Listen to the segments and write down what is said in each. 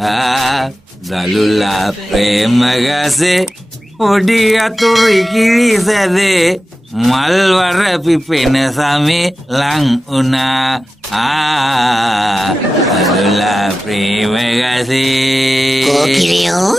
ආ දළුල්ලා ප්‍රේමගසේ පොඩි අතුරු ඉකිරි සැදේ. මල්වර පිපෙන සමේ ලං වුණා ආ දළුල්ලා ප්‍රේමගසේ කෝකිලියෝ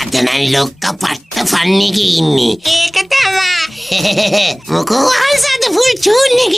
අදනම් ලොක්ක පට්ට ෆන්නක ඉන්නේ. ඒක තමා මොකෝ වහන්සාද ෆුල් චූන් එක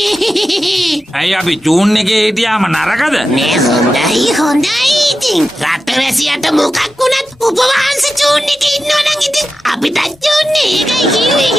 ඇයි අපි චූන් එකේ හිටියාම නරකද? මේ හොඳයි හොඳයි ඉතින්. රටවැසියට මොකක් වුණත් උපවහන්ස චූන් එක ඉන්නවනම් ඉතින් අපිටත් චූන් ඒකයි කිව්වේ.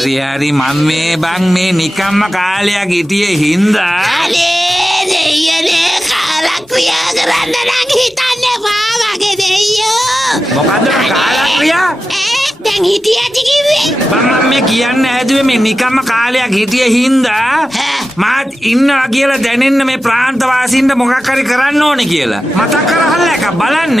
හරි හරි. මම මේ බං මේ නිකම්ම කාලයක් හිටියේ හින්දා. අනේ දෙයනේ කාලක්‍රියා කරන්න නම් හිතන්න එපා වගේ දෙයියෝ. මොකද්ද කාලක්‍රියා ඈ දැන් හිටිය ඇති කිව්වේ මම මේ කියන්න හැදුවේ මේ නිකම්ම කාලයක් හිටියේ හින්දා මාත් ඉන්නවා කියලා දැනෙන්න මේ ප්‍රාන්තවාසීන්ට මොකක් හරි කරන්න ඕනේ කියලා. මතක් කරහල්ලා එක බලන්න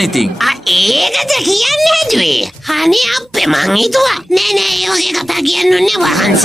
ඉතින්. ආ ඒකද කියන්න හැදුවේ අනේ අප්පේ මං හිතුවා නෑ නෑ වගේ කතා කියන්න ඕනේ වහන්ස.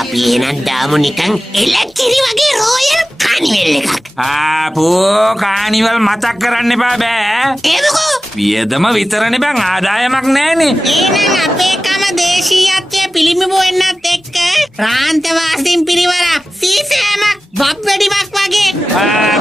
අපි එහෙනම් දාමු නිකන් එලකිරි වගේ රෝයල් කානිවල් එකක්. ආපෝ කානිවල් මතක් කරන්න එපා බෑ. ඒමකෝ වියදම විතරනේ බං ආදායමක් නැහනේ. එහෙනම් අපේකම දේශීයත්වය පිළිමිබු වෙන්නත් එක්ක ප්‍රාන්තවාසීන් පිරිවර සීසෑමක් බබ් වැඩිමක් වගේ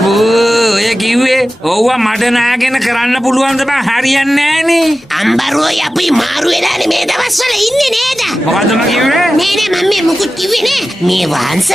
ඔය කිව්වේ ඕවා මට නාගෙන කරන්න පුළුවන්ද බං? හරියන්නේ නැහනේ. අම්බරුවයි අපි මාරු වෙලානේ මේ දවස්වල ඉන්නේ නේද? මොකද්ද මම කිව්වේ? නෑ නෑ මම මේ මුකුත් කිව්වේ නෑ. මේ වහන්ස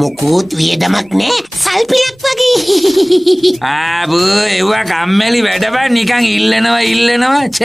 මුකුත් වියදමක් නෑ. සල්පිනක් වගේ. ආපෝ ඒවා කම්මැලි වැඩ බං නිකන් ඉල්ලනවා ඉල්ලනවා. ඡ.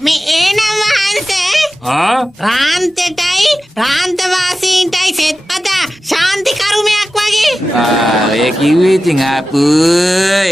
මේ ඒනම් වහන්සේ ඕ ප්‍රාන්තෙටයි ප්‍රාන්තවාසීන්ටයි සෙත්පතා ශාන්ති කරුමයක් වගේ ආ ඒ කිව්වේ ඉතින් ආපු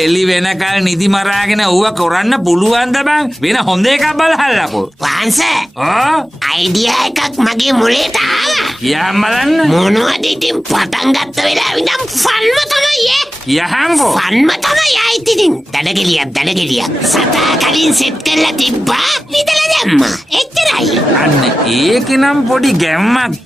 එලි වෙනකල් නිදි මරාගෙන ඌව කරන්න පුළුවන්ද බං වෙන හොඳ එකක් බලහල්ලකෝ. වහන්ස ඕ අයිඩියා එකක් මගේ මුලේට ආවා. කියහම් බලන්න. මොනවද ඉතින් පටන් ගත්ත වෙලාව ඉඳන් ෆන්ම තමයි ඒ කියහම්කෝ. ෆන්ම තමයි ආයිත් ඉතින්. දඩගෙලියක් දඩගෙලියක් සතා කලින් සෙට් කරලා තිබ්බා. විදලා දැම්මා එච්චරයි. අන්න ඒකනම් පොඩි ගැම්මක්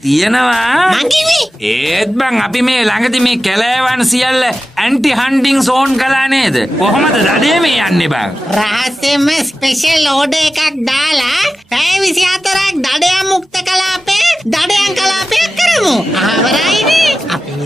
තියෙනවා. මං කිව්වේ ඒත් බං අපි මේ ළඟදි මේ කැලෑවන් සියල්ල ඇන්ටි හන්ටිං සෝන් කලා නේද? කොහොමද දඩේ මේ යන්නේ බං? රහස්සෙම ස්පෙෂල් ඕඩ එකක් දාලා පැය විසි අතරක් දඩයම් මුක්ත කලාපේ දඩයන් කලාපයක් කරමු. ආවරයිනේ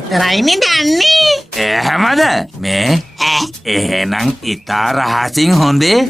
විතරයිනේ දන්නේ. එහෙමද? මේ එහෙනම් ඉතා රහසින් හොඳේ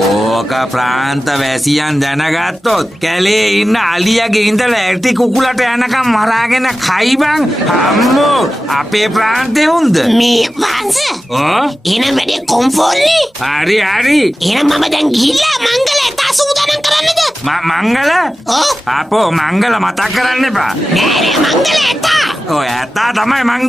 ඕක ප්‍රාන්ත වැසියන් දැනගත්තොත් කැලේ ඉන්න අලියගේ ඉඳලා ඇටි කුකුලට යනකම් මරාගෙන කයිබං? අම්මෝ අපේ ප්‍රාන්තේ උන්ද මේ වහන්ස ඕ එහෙනම් වැඩේ කොම්ෆෝල්නේ හරි හරි. එහෙනම් මම දැන් ගිහිල්ලා මංගල සූදානම් කරන්නද? මංගල? ඕ අපෝ මංගල මතක් කරන්න එපා. නෑ නෑ මංගල ඇතා ඔය ඇත්තා තමයි මං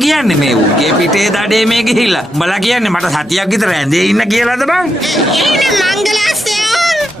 කියන්නේ. මේ උගේ පිටේ දඩේ මේ ගිහිල්ලා. උඹලා කියන්නේ මට සතියක් විතර ඇඳේ ඉන්න කියලාද බං? එහෙනම් මංගලස්සයෝන්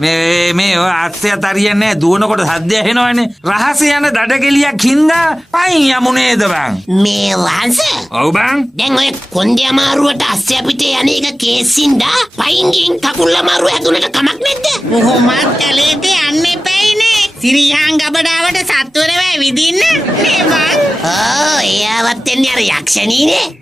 මේ මේ ඔය අත්සයත් හරියන්නේ නැහැ. දුවනකොට සද්ද ඇහෙනවනේ. රහස යන දඩගෙලියක් හින්දා පයින් යමු නේද බං? මේ වහන්ස ඔව් බං. දැන් ඔය කොන්දේ අමාරුවට අස්සය අපිට යන එක කේසින්දා පයින්ගෙන් කකුල් අමාරුව හැදුනට කමක් නැද්ද? කොහොමත් කැලේට යන්න එපැයිනේ සිරිහාන් ගබඩාවට සත්වරවැ විදින්න නෙබන් ඕ එයාවත් එන්නේ අර යක්ෂණීනේ.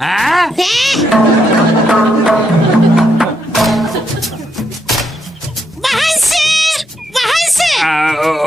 ආ? වහන්සේ! වහන්සේ!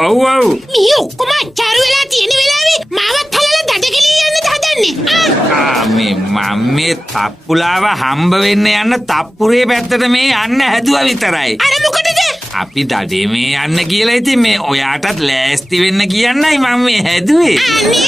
ඔව් ඔව්. මේ ඔක්කොම අච්චාරු වෙලා තියෙන වෙලාවේ මාවත් හලලා දඩගලී යන්නද හදන්නේ. ආ? ආ මේ මම මේ තප්පුලාව හම්බ වෙන්න යන්න තප්පුරේ පැත්තට මේ යන්න හැදුවා විතරයි. අර මොකටද අපි දඩේ මේ යන්න කියලා. ඉතින් මේ ඔයාටත් ලෑස්ති වෙන්න කියන්නයි මම මේ හැදුවේ. අනේ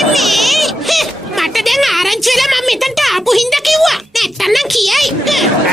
හේ, මට දැන් ආරංචි වෙලා මම මෙතනට ආපු හින්දා කිව්වා. නැත්තම් කියයි.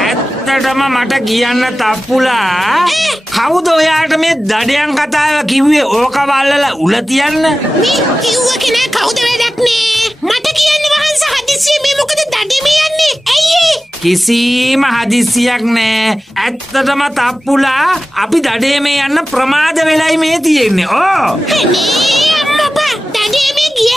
ඇත්තටම මට කියන්න තප්පුලා. කවුද ඔයාට මේ දඩයන් කතාව කිව්වේ? ඕක වල්ලලා උල තියන්න. මේ කිව්ව කෙනා කවුද වැඩක් නෑ මට කියන්න වහන්ස හදිස්සිය මේ මොකද දඩේම යන්නේ ඇයි ඒ? කිසිම හදිසියක් නෑ. ඇත්තටම තප්පුලා අපි දඩේ මේ යන්න ප්‍රමාද වෙලයි මේ තියෙන්නේ. ඕ! අනේ අම්මපා දඩේ මේ ගිය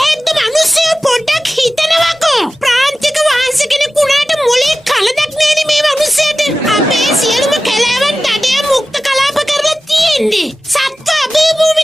හැද්ද මිනිස්සු පොඩ්ඩක් හිතනවකෝ. ප්‍රාන්තික වහන්ස කෙනෙක් උනාට මොලේ කලදක් නෑනේ මේ මිනිස්සයාට. අපේ සියලුම කැලෑවන් දඩේ මුක්ත කලාප කරලා තියෙන්නේ. සත්ව අපේ භූමි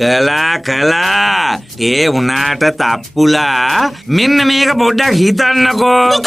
කලා කලා. ඒ උනාට තප්පුලා. මෙන්න මේක පොඩ්ඩක් හිතන්නකෝ.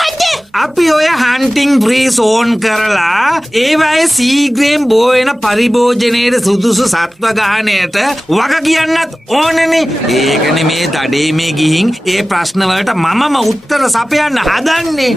අපි ඔය හන්ටිං බ්‍රීස් ඕන් කරලා ඒවයි සීග්‍රයෙන් බෝයන පරිභෝජනයට සුදුසු සත්ව ගහනයට වග කියන්නත් ඕනනේ. ඒකන මේ දඩේ මේ ගිහින් ඒ ප්‍රශ්නවලට මමම උත්තර සපයන්න හදන්නේ.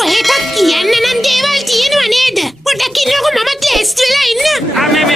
ඔහෙටත් කියන්න නම් දේවල් තියෙනව නේද පොඩක් ඉන්නකො මමත් ලැස්ති වෙලා ඉන්න. අමෙම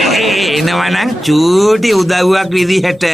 එනවනං චූටි උදව්වක් විදිහට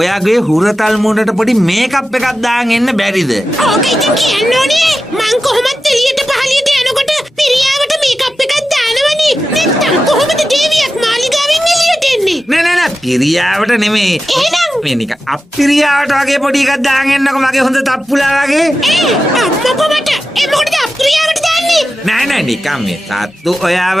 ඔයාගේ හුරතල් මුණට පොඩි මේකප් එකක් දාන් එන්න බැරිද? ඕක ඉතින් කියන්න ඕනේ. මං කොහොමත් එළියට පහළියට යනකොට පිරියාවට මේකප් එකක් දානවනේ නැත්තම් කොහොමද දේවියක් මාලිගාවෙන් එළියට එන්නේ නෑ නෑ නෑ පිරියාවට නෙමේ. එහෙනම්? මේ නික අපිරියාවට වගේ පොඩි එකක් දාන් එන්නකො මගේ හොඳ තප්පුලා වගේ. ඒ අම්මපා මට ඒ මොකටද අප්‍රියාවට දාන්නේ? නෑ නෑ නිකම් මේ සත්තු ඔයාව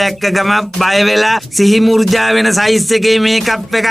දැක්ක ගම බය වෙලා සිහි මුර්ජා වෙන සයිස් එකේ මේකප් එකක්.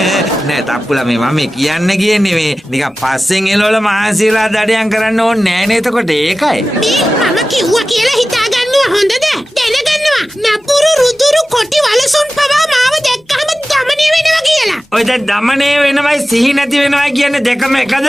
නෑ තප්පුලා මේ මම කියන්න කියන්නේ මේ නිකන් පස්සෙන් එළවල මහන්සිලා දඩයන් කරන්න ඕනේ නෑනේ එතකොට ඒකයි. මම කිව්වා කියලා හිතාගන්නවා හොඳද? දැනගන්නවා. නපුරු රුදුරු කොටි වලසුන් පවා මාව දැක්කහම දමනය වෙනවා කියලා ඔය දැන් දමනය වෙනවයි සිහි නැති වෙනවයි කියන්නේ දෙකම එකද?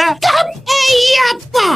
ඇයි අප්පා.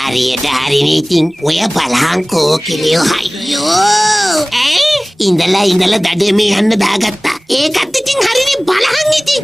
හරියට හරිනේ ඉතින් ඔය බලහංකෝ කිලියෝ හයියෝ ඈ ඉඳලා ඉඳලා දඩේ මේ යන්න දාගත්තා. ඒකත් ඉතින් හරිනේ බලහන් ඉතින්.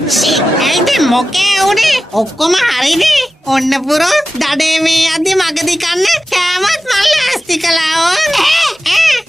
ඇයිද මොකේ උනේ ඔක්කොම හරිනේ ඔන්න පුරෝ දඩේ මේ යද්දි මගදි කන්න කෑමත් මල්ල ඇස්ති කලා ඕන්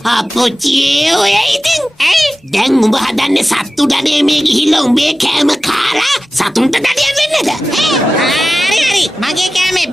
අපොච්චියේ ඔය ඉතින්. ඇයි? දැන් උඹ හදන්නේ සත්තු දඩේ මේ ගිහිල්ලා උඹේ කෑම කාලා සතුන්ට දඩේ වෙන්නද? හරි හරි. මගේ කෑම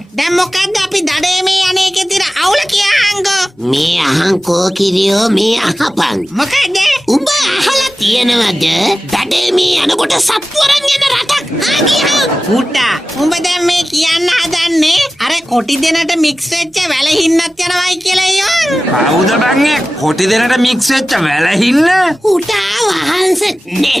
දැන් මොකක්ද අපි දඩේ මේ අනේකෙ තිර අවුල කියහන්කෝ මේ අහංකෝ කිරියෝ මේ අහපන් මොකද උඹ අහලා තියෙනවද? දඩේ මේ යනකොට සත්වරන් යන රටක්. ආගියහම් පුටා උඹ දැන් මේ කියන්න හදන්නේ අර කොටි දෙනට මික්ස් වෙච්ච වැලහින්නත් යනවයි කියලා යෝන් කවුද බං කොටි දෙනට මික්ස් වෙච්ච වැලහින්න? උටා වහන්ස. නෑ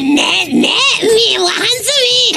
නෑ නෑ මේ වහන්ස මේ.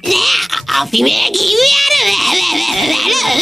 නෑ අපි මේ කිව්වේ අර වැල වැල වැල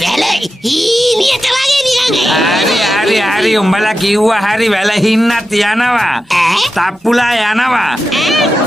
වැල වැල හීනියට වගේ නිකන් හරි හරි හරි. උඹලා කිව්වා හරි වැලහින්නත් යනවා. ඈ? තප්පුලා යනවා.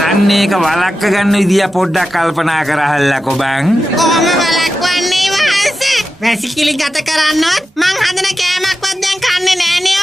අන්න ඒක වලක්ක ගන්න විදිය පොඩ්ඩක් කල්පනා කරහල්ලකො බං කොහොම බලක්වන්නේ වහන්ස? වැසිකිලි ගත කරන්නවත් මං හදන කෑමක්වත් දැන් කන්නේ නෑනේ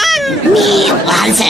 මේ වහන්ස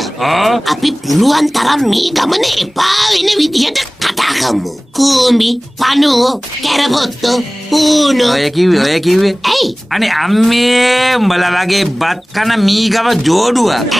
අපි පුළුවන් තරම් මේ ගමන එපා වෙන විදිහට කරමු කූඹි පනුවෝ කැරපොත්තෝ ඌනෝ. ඔය කිව්වේ ඔය කිව්වේ? ඇයි? අනේ අම්මේ උඹලා වගේ බත් කන මීගව ජෝඩුවක්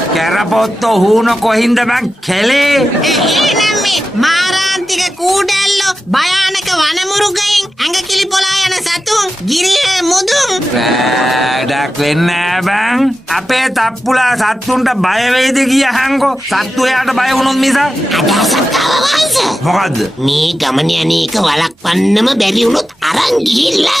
කැරපොත්ත හූන කොහින්ද බං කැලේ? එහෙනම් මේ මාරාන්තික කූඩැල්ලෝ භයානක වනමුරුගයින් ඇඟ කිලි පොලා යන සතුන් ගිරිහේ මුදුන්. වැඩක් වෙන්න බං. අපේ තප්පුලා සත්තුන්ට බයවේද කියහන්කෝ සත්තු එයාට බය වුණොත් මිසක් අදහසක් ආව වහන්ස මොකද්ද? මේ ගමන යන්නේක වලක්වන්නම බැරි වුණොත් අරන් ගිහිල්ලා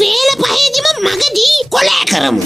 වේල පහේදිම මගදී කොලෑ කරමු.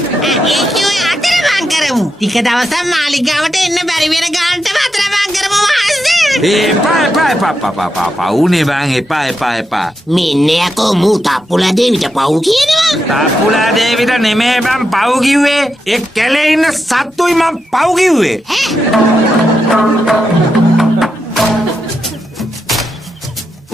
ඒක ඔය අතරමං කරමු. ටික දවසක් මාලිගාවට එන්න බැරි වෙන ගානටම අතරමං කරමු වහන්සේ එපා එපා එපා එපා එපා උනේ බං එපා එපා එපා. මෙන්න යකෝ මූ තප්පුලා දේවිට පව් කියනවා. තප්පුලා දේවිට නෙමේ බං පව් කිව්වේ. ඒ කැලේ ඉන්න සත්තුයි මං පව් කිව්වේ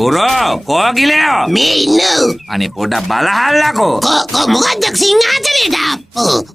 පුරෝ කෝකිලයෝ මේ ඉන්නෝ. අනේ පොඩක් බලහල්ලකෝ කො- කො මොකක්ද සිංහාසනයට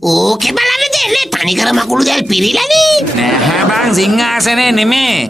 ඕකෙ බලන්න දෙන්නේ තනිකර මකුළු දැල් පිරිලනේ. නැහැ බං සිංහාසනේ නෙමේ.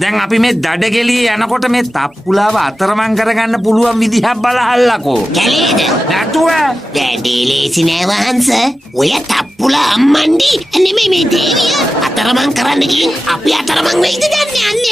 දැන් අපි මේ දඩගෙලිය යනකොට මේ තප්පුලාව අතරමං කරගන්න පුළුවන් විදිහක් බලහල්ලකෝ කැලේද? නැතුව. වැඩේ ලේසි නෑ වහන්ස. ඔය තප්පුලා අම්මන්ඩි නෙමෙයි මේ දේවිය. අතරමං කරන්න ගින් අපි අතරමං වෙයිද දන්නේ? අන්න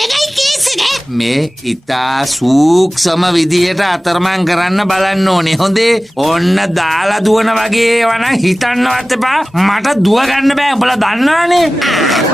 මේ ඉතා සූක්ෂම විදිහට අතරමං කරන්න බලන්න ඕනේ. හොඳේ ඔන්න දාලා දුවන වගේ වනම් හිතන්නවත් එපා. මට දුව ගන්න බෑ. උඹලා දන්නවනේ.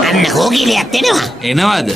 අන්න කෝකිලයක් එනවා. එනවද?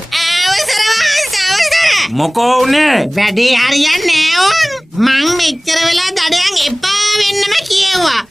මොකෝ උනේ වැඩේ හරියන්නේ ඕන්. මං මෙච්චර වෙලා දඩයන් එපා වෙන්නම කියෙව්වා.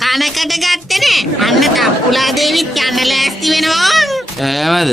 කනකට ගත්තේ නෑ. අන්න තප්පුලා දේවිත් යන්න ලෑස්ති වෙනවා ඇවද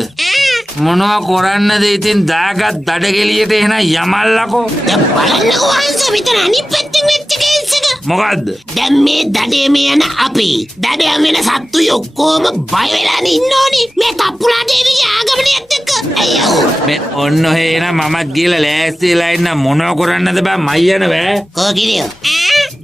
මොනවා කොරන්නද ඉතින් දාගත් දඩගෙලියට එහෙනම් යමල්ලකෝ? දැන් බලන්නකෝ වහන්ස මෙතන අනිත් පැත්තෙන් වෙච්ච කේස් එක. මොකද්ද? දැන් මේ දඩේම යන අපි. දඩයම් වෙන සත්තුයි ඔක්කොම බය වෙලානේ ඉන්න ඕනේ මේ තප්පුලා දේවිගේ ආගමනයත් එක්ක. අයියෝ. මේ ඔන්න ඔහේ එන මමත් ගිහලා ලෑස්තිලා ඉන්න මොනව කරන්නද බෑ? මයියන බෑ. කෝකිරියෝ.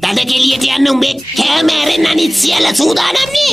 දඩ කෙලියට යන්න උඹේ කෑම ඇරෙන්න අනිත් සියල්ල සූදානම්නේ.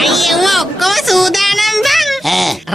අයියව ඔක්කොම සූදානම්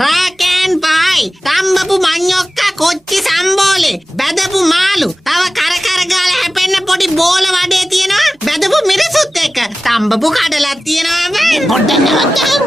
රාකෑන් පායි. තම්බපු මංයොක්කා කොච්චි සම්බෝලේ? බැදපු මාළු. තව කරකර ගාලා හැපෙන්න පොඩි බෝල වඩේ තියෙනවා. බැදපු මිරිසුත් එක්ක. තම්බපු කඩලක් තියෙනවා බං පොඩ්ඩක් නවත්තම්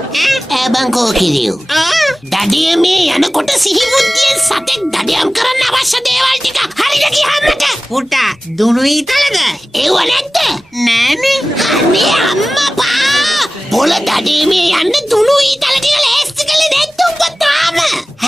ඈ? බං කෝකිරියෝ. ආ, දඩේ මේ යනකොට සිහිබුද්ධියෙන් සතෙක් දඩයම් කරන්න අවශ්‍ය දේවල් ටික හරිද කියන්නට. පුටා දුනුයි තලද ඒව නැද්ද? නෑනේ අනේ අම්මපා පොල දඩේ මේ යන්න දුනු ඊතල ටික ලෑස්ති කළේ නැද්ද උඹ තාම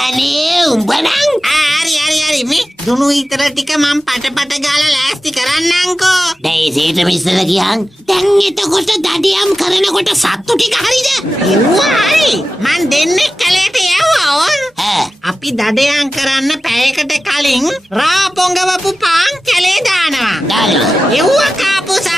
අනේ උඹ නං ආ, හරි හරි හරි. මේ දුනු ඉතර ටික මං පට පට ගාලා ලෑස්ති කරන්නංකෝ දැයිසේට මිස්සල කියන් දැන් එතකොට දඩයම් කරනකොට සත්තු ටික හරිද? එව්වායි මං දෙන්නෙක් කලයට ඈ. අපි දඩයන් කරන්න පැයකට කලින් රාපොංගවපු පාන් කැලේ දානවා. එව්ව කාපු සත්තු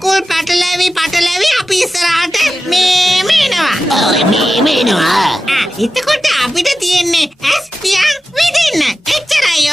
කකුල් පටලැවි පටලැවි අපි ඉස්සරහට මේ ඔය මේ මේනවා ආ, එතකොට අපිට තියෙන්නේ ඇස් පියන් විදින්න. එච්චරයි.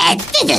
ඇත්තද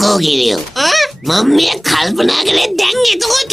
කෝකිරියෝ ඔව්. මම මේ කල්පනා කළේ දැන් එතකොට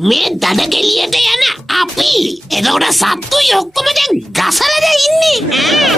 මේ දඩ කෙලියට යන අපි එතකොට සත්තු ඔක්කොම දැන් ගසලද ඉන්නේ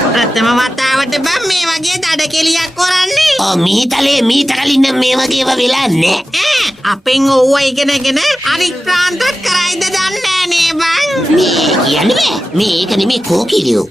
ප්‍රථම වතාවට බං මේ වගේ දඩ කෙලියක් කරන්නේ. ඕ මීතලේ මීට කලින් නම් මේ වගේව වෙලා නෑ ඈ, අපෙන් ඕව ඉගෙනගෙන අනිත් ප්‍රාන්තත් කරයිද දන්නේ නෑ බං. මේ කියන්නේ බෑ මේක නෙමේ කෝකිලියෝ.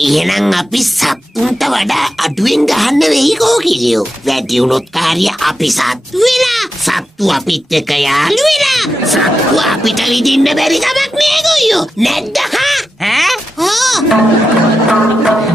එහෙනම් අපි සත්තුන්ට වඩා අඩුවෙන් ගහන්න වෙයි කෝකිලියෝ. වැඩි වුණොත් කාර්ය අපි සත්තු වෙලා සත්තු අපිත් එක්ක යාළු වෙලා සත්තු අපිට විදින්න බැරි කමක් නෑ ගොයියෝ. නැද්ද හා? ඈ, ඕ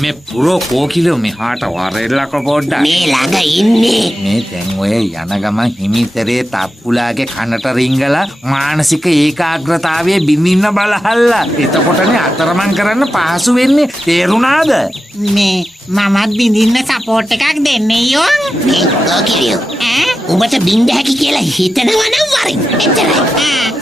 මේ පුරෝ කෝකිලෝ මෙහාට වරෙල්ලක පොඩ්ඩක්. මේ ළඟ ඉන්නේ. මේ දැන් ඔය යන ගමන් හිමිතරේ තප්පුලාගේ කනට රිංගලා මානසික ඒකාග්‍රතාවය බිඳින්න බලහල්ලා. එතකොටනේ අතරමං කරන්න පහසු වෙන්නේ තේරුණාද? මේ මමත් බිඳින්න සපෝට් එකක් දෙන්නේ යෝන්. මේ කෝකිලියෝ. ඈ, උඹට බින්ද හැකි කියලා හිතනවා නම් වරින්. එච්චරයි.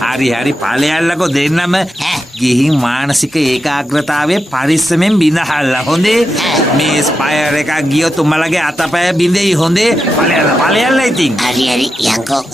හරි හරි පලයල්ලකො දෙන්නම. ඈ. ගිහින් මානසික ඒකාග්‍රතාවය පරිස්සමෙන් බිඳහල්ලා. හොඳේ? මේ ස්පයර් එකක් ගියොත් උඹලගේ අතපය බිඳෙයි හොඳේ? පලයල්ල පලයල්ල ඉතින්. හරි හරි යංකෝ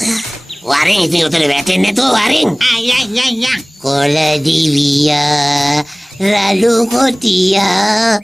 වරින් ඉතින් උතන වැටෙන්නේ නැතුව වරින්. ආ, යා, යා, යා. කොලදිවියා රළු කොටියා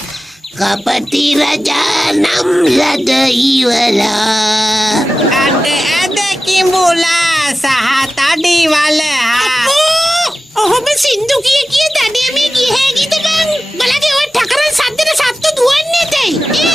කපටි රජා නම් ලද ඉවලා. අද අද කිඹුලා සහ තඩිවල හා ඔහොම සින්දු කිය කිය දඩේ මේ ගිය හැකිද බං බලගේ ඔය ටකරන් සද්දට සත්තු දුවන්නේ දැයි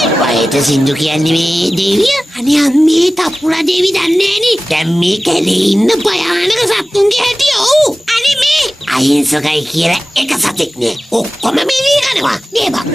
පයට සින්දු කියන්නේ මේ දේවිය? අනේ අම්මේ තපුරා දේවි දන්නේ නේ දැන් මේ කැලේ ඉන්න භයානක සත්තුන්ගේ හැටි ඔව්. අනේ මේ අහිංසකයි කියලා එක සතෙක් නෑ. ඔක්කොම මිනී කනවා නේ බං.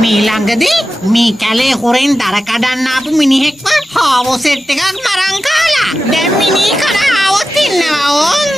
මේ ළඟදී? මේ කැලේ හොරෙන් දර කඩන්න ආපු මිනිහෙක්ව හාවෝ සෙට් එකක් මරන් කාලා. දැන් මිනී කන හාවොත් ඉන්නවා ඕන්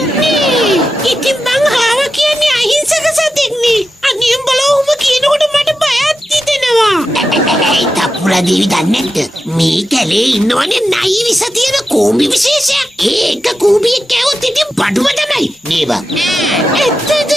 ඉතින් බං හාව කියන්නේ අහිංසක සතෙක්නේ. අනිය බලවුම කියනකොට මට බයත් හිතෙනවා. ඇයි තපුරා දේවි දන්නේ නැද්ද? මේ කැලේ ඉන්නවනේ නයි විස තියෙන කූඹි විශේෂයක්. ඒක කූඹියක් කෑවොත් ඉතින් බඩුව තමයි. නේ බං ඇත්තද?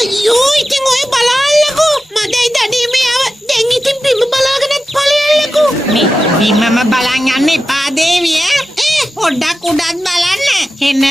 අයියෝ ඉතින් ඔය බලන්නකෝ මදයි දඩේම යව දැන් ඉතින් බිම බලාගෙනත් ඵලයල්ලකෝ. මේ බිමම බලන් යන්න එපා දේවිය. ඒ පොඩ්ඩක් උඩත් බලන්න. හෙන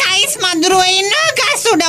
සයිස් මදුරුව ඉන්න ගස් උඩ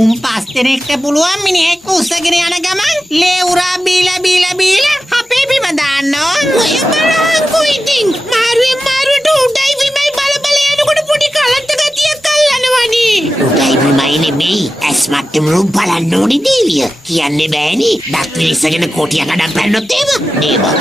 උන් පස් දෙනෙක්ට පුළුවන් මිනිහෙක් උස්සගෙන යන ගමන් ලේ උරා බීලා බීලා බීලා අපේ බිම දාන්න. ඔය බලන්කෝ ඉතින් මාරුවෙන් මාරුවට උඩයි බිමයි බල බල යනකොට පොඩි කලන්ත ගතියක් අල්ලනවනේ. උටයි බිමයි නෙමෙයි. ඇස් මට්ටමරු බලන්න ඕනි දේවිය. කියන්නේ බෑනේ. දත් විලිස්සගෙන කොටිය කඩන් පැන්නොත් එහෙම. නේ බං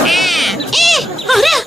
ඒ අර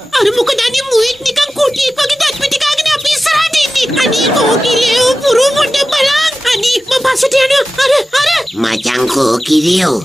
කෝකිරියෝ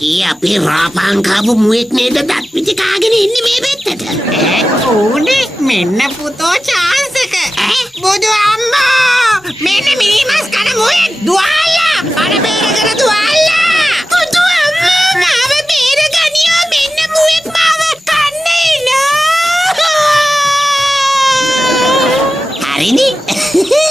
ඊ අපේ රාපාන් කාපු මුවෙක් නේද දත් පිටි කාගෙන ඉන්නේ මේ පැත්තට ඕනේ මෙන්න පුතෝ chance එක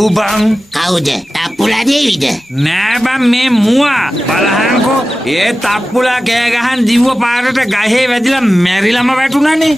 පව්බං කවුද? තප්පුලා දේවිද? නෑබන් මේ මුවා. බලහන්කෝ ඒ තප්පුලා කෑගහන් දිව්ව පාරට ගහේ වැදිලා මැරිලම වැටුනනේ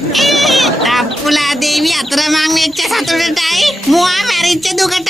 තප්පුලා දේවී අතරමං වෙච්ච සතුටටයි. මුවා මැරිච්ච දුකටයි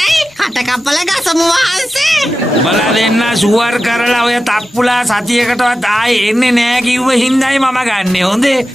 කටකප්පල ගසමු වහන්සේ බලා දෙන්න සුවර් කරලා ඔය තප්පුලා සතියකටවත් ආයි එන්නේ නෑ කිව්ව හින්දායි මම ගන්නෙ. හොඳේ.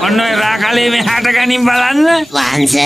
ඔන්න ඔය රාකලේ මෙහාට ගනින් බලන්න. වහන්ස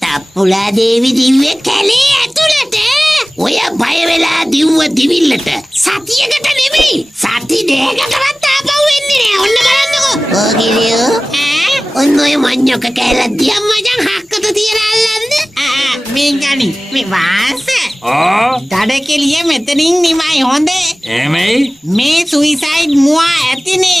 තප්පුලා දේවි දිව්වේ කැලේ ඇතුළට ඔය බය වෙලා දිව්ව දිවිල්ලට සතියකට නෙමෙයි සති දෙකකටවත් ආපහු වෙන්නේ නෑ. ඔන්න බලන්නකෝ. ඕගිරියෝ ඈ? ඔන්න ඔය මඤ්ඤොක කෑල්ලක් දිහා මචං හක්කට තියලා අල්ලන්න. ආ, මේ ගනි මේ වහන්සේ ඕ දඩ කෙලිය මෙතනින් නිමයි හොඳේ. එමෙයි මේ සුයිසයිඩ් මුවා ඇතිනේ.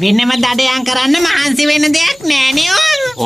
වෙනම දඩයන් කරන්න මහන්සි වෙන දෙයක් නෑනේ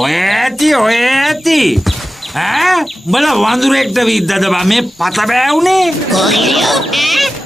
ඔය ඇති ඔය ඇති ඈ? බල වඳුරෙක්ට විද්දද බා? මේ පත බෑවුනේ. ඕගිරියෝ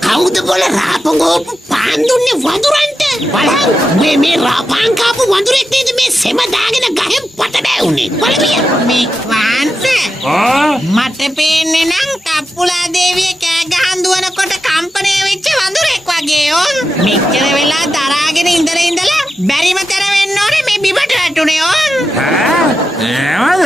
කවුද බොල රාපංගෝපු පාන් දුන්නේ වඳුරන්ට? බලන්න. මේ මේ රාපාන් කාපු වඳුරෙක් නේද මේ සෙම දාගෙන ගහෙන් පට බෑවුනේ? බලපිය මේ වහන්සේ ඕ මට පේන්නේ නම් තප්පුලා දේවිය කෑ ගහන් දුවනකොට කම්පණය වෙච්ච වඳුරෙක් වගේ ඕන් මෙච්චර වෙලා දරාගෙන ඉඳලා ඉඳලා බැරිම තැන වෙන්න ඕනේ මේ බිමට වැටුනේ ඕන් ඈ එහෙමද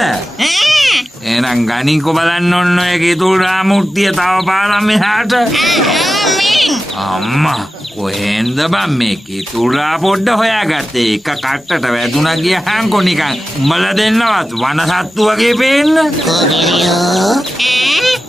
ඈ එහෙනම් ගනින්කො බලන්න ඔන්න ඔය කිතුල් රාමුට්ටිය තව පාරක් මෙහාට. අම්මා කොහෙන්ද බං මේ කිතුල්රා පොඩ්ඩ හොයාගත්තේ? එක කට්ටට වැදුනා ගියහන්කො නිකන් උඹලා දෙන්නවත් වනසත්තු වගේ පේන්න ඈ?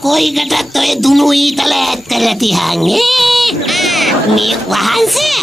කොයිකටත් ඔය දුනු ඊතල ඇත්තල තිහන්නේ මේ වහන්සේ?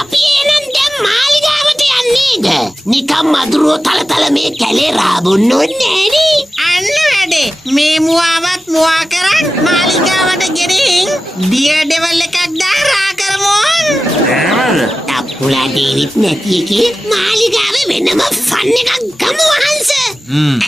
අපි එනම් මාලිගාවට යන්නේද? නිකම් මදුරුවෝ තලතල මේ කැලේ රාබුන්න ඕන්නේ නෑනේ අන්න වැඩේ. මේ මුවාවත් මුවා කරන් මාලිගාවට ගෙනින් ඩියර් ඩෙවල් එකක් දාරා කරමු. එහෙමද තප්පුලා දේවිත් නැති එකේ මාලිගාවේ වෙනම ෆන් එකක් ගමු වහන්ස.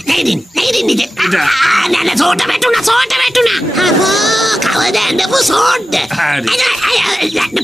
නැගිටින් නැගිටින් ඉත. ආ නෑ සෝට වැටුණා සෝට වැටුණා. අපෝ කවද ඇඳපු සෝට්ද? හරි.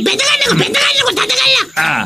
බෙදගන්නකො බෙදගන්නකො තදගල්ලා ආ.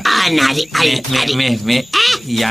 හරි හරි මේ මේ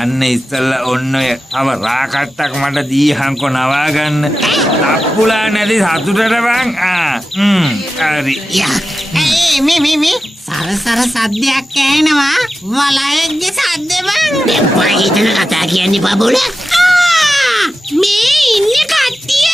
යන්න ඉස්සල්ලා ඔන්න ඔය තව රාකට්ටක් මට දීහන්කො නවාගන්න තප්පුලා නැති සතුටට බං. ආ හ්ම් හරි. යා. ඒ මේ මේ මේ සරසර සද්දයක් ඇහෙනවා. වලයෙක්ගේ සද්ද බං. දෙපා හිතන කතා කියන්නේ බබුල. මේ ඉන්නේ කට්ටිය.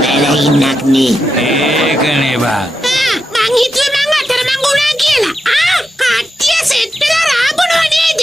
වැල ඉන්නක් නේ. ඒකනේ බං. මං හිතුවේ මං අතරමං වුණා කියලා. ආ කට්ටිය සෙට් වෙලා රාබුණා නේද?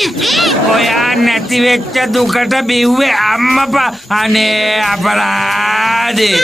ඔයා නැති වෙච්ච දුකට බිව්වේ අම්මපා. අනේ අපරාදේ.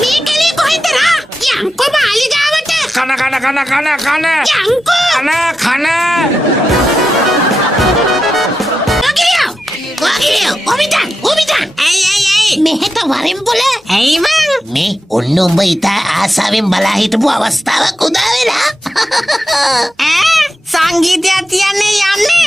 මේ කලේ කොහෙද රා? යංකෝ මාලිගාවට කන කන කන කන කන. කන කන. ඔබිටන් ඔබිටන්! ඇයි ඇයි ඇයි? මෙහෙට වරෙන් බොල ඇයි බං මේ ඔන්න උඹ ඉතා ආසාවෙන් බලා හිටපු අවස්ථාවක් උදා වෙලා. ඈ? සංගීතයක් තියන්නේ යන්නේ?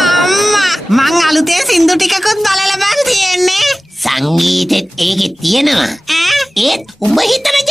අම්මා! මං අලුතේ සින්දු ටිකකුත් බලලා බං තියෙන්නේ? සංගීතෙත් ඒකෙ තියෙනවා. ඈ? ඒත් උඹ හිතන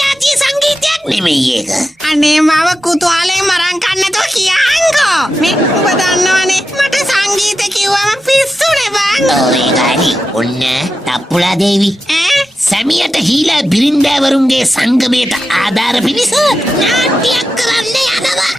නෙමෙයි ඒක. අනේ මම කුතුහලයෙන් මරන් කන්නතෝ කියහන්කෝ මේ ඔබ දන්නවනේ මට සංගීත කිව්වම පිස්සුනේ බං. ඔය ගානි ඔන්න තප්පුලා දේවි. ඈ? සැමියට හීලා බිරින්දෑවරුන්ගේ සංගමයට ආධාර පිණිස නාට්‍යයක් කරන්න යනවා.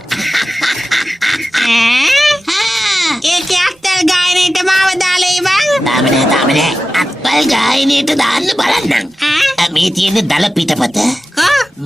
ඈ? ඒකේ අත්තල් ගායනයට මාව දාලේ බං තාම නෑ තාම නෑ අත්පල් ගායනයට දාන්න බලන්නම්. මේ තියෙන දල පිටපත.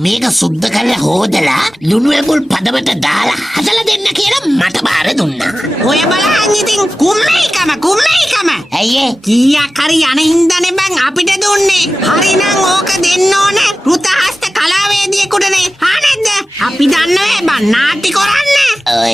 මේක සුද්ධ කරලා හෝදලා ලුණු ඇඹුල් පදමට දාලා හදලා දෙන්න කියලා මට බාර දුන්නා. ඔය බලහන් ඉතින් කුම්මයිකම කුම්මයිකම ඇයි? කීයක් හරි යන හින්දානේ බං අපිට දුන්නේ. හරිනම් ඕක දෙන්න ඕන ෘතහස්ත කලාවේදියෙකුටනේ. හා නැද්ද? අපි දන්නවේ බං නාට්‍ය කරන්න.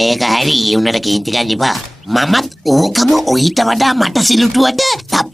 ඒක හරි උනට කේන්ති ගන්න එපා මමත් ඕකම ඔයිට වඩා මට සිලුටුවට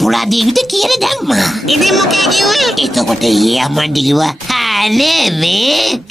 තප්පුලා දේවිට කියල දැම්මා. ඉතින් මොකේ කිව්වේ? එතකොට ඒ අම්මන්ට කිව්වා හානේ මේ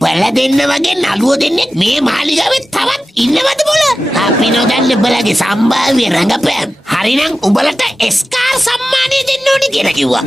බල දෙන්න වගේ නළුව දෙන්නෙක් මේ මාලිගාවේ තවත් ඉන්නවද බොල? අපි නොදන්න උඹලගේ සම්භාව්‍ය රඟපෑම්. හරිනම් උඹලට එස්කාර් සම්මානය දෙන්න ඕනි කියලා කිව්වා.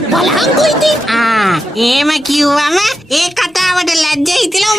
ආ ඒම කිව්වම ඒ කතාවට ලැජ්ජ හිතිලා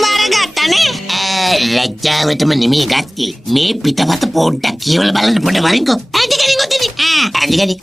ඈ, ලැජ්ජාවටම නෙමේ ගත්තේ. මේ පිටපත පොඩ්ඩක් කියවල බලන්න පොඩ වරින්කෝ. ඇතිකනින් ඔතනි ඇතිකනි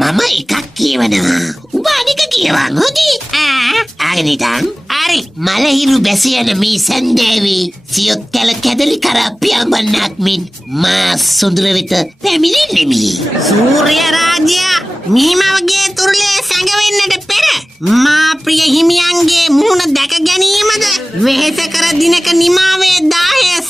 මම එකක් කියවනවා. උඹ අනික කියවන් හොදි ආ. ආගනිතන් හරි. මලහිරු බැසියන මේ සැන්දෑවේ සියොත් කැල කැදලි කරප්පියම්බන්නක් මෙන් මා සොඳුර වෙත පැමිණෙන්නෙමි. සූර්ය රාජ්‍ය මීමවගේ තුරුලේ සැඟවෙන්නට පෙර මා ප්‍රිය හිමියන්ගේ මුහුණ දැක ගැනීමද වෙහෙස කර දිනක නිමාවේ දාහය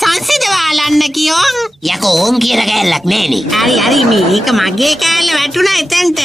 සංසිධවාලන්න කියෝන් යකෝ ඕම් කියර කැල්ලක් නෑනේ. හරි හරි මේක මගේ කෑල්ල වැටුණ එතැන්ට.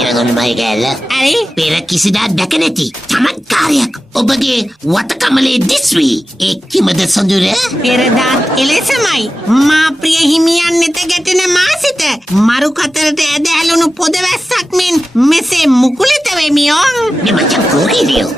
ඉරගොන්න මයි කැල්ල. හරි. පෙර කිසිදා දැක නැති චමත්කාරයක් ඔබගේ වතකමලේ දිස්වී. එක්කිමද සොඳුර? පෙරදාත් එලෙසමයි. මා ප්‍රිය හිමියන් නෙත ගැටෙන මාසිත මරු කතරට ඇද ඇලුණු පොදවැස්සක් මෙන් මෙසේ මුකුලිත වෙමියෝන් මෙමචන් කෝකිරියෝ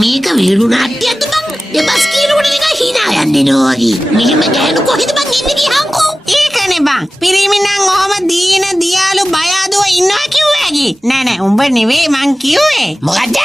මේක විරු නාට්‍යයක්ද බං දෙබස් කියනකොට නිකන් hina යන්නේ නෝවගේ. මෙහෙම ගෑනු කොහෙද බං ඉන්නේ ගියහන්කෝ ඒකනේ බං. පිරිමිනං ඔහොම දීන දියාලු බයාදුව ඉන්නවා කිව්වෑකි නෑ නෑ උඹ නෙවේ මං කිව්වේ. මොකද්ද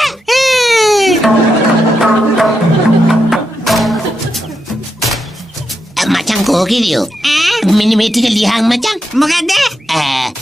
මචන් කෝකිරියෝ. ඈ? මෙන්න මේ ටික ලියහන් මචන් මොකද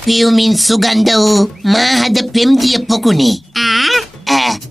පියුමින් සුගන්ධ වූ මාහද පෙම්දිය පොකුණේ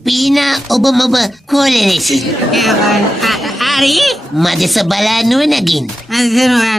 පීනා ඔබ මොබ කෝලෙලෙසි හරි. මදෙස බලා නුවනගින්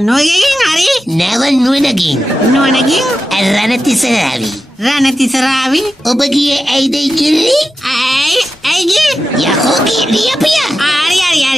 නොයකින් හරි. නැව නුවනගින් නුවනකින් රණතිසරාවි රණතිසරාවි ඔබ ගිය ඇයිද ඉගිල්ලි ඇයි ඇයිගේ යකෝගේ ලියපිය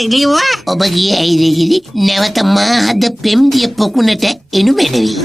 ලිව්වා. ඔබ ගිය ඇයිදගිරි නැවත මාහද පෙම්දිය පොකුණට එනු මැනවී.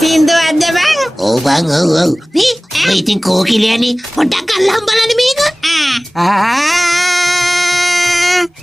සින්දු ඇද්ද බං ඕබං ඔව ඔව. ඉතින් කෝකිලයනි පොඩක් අල්ලම් බලන මේක.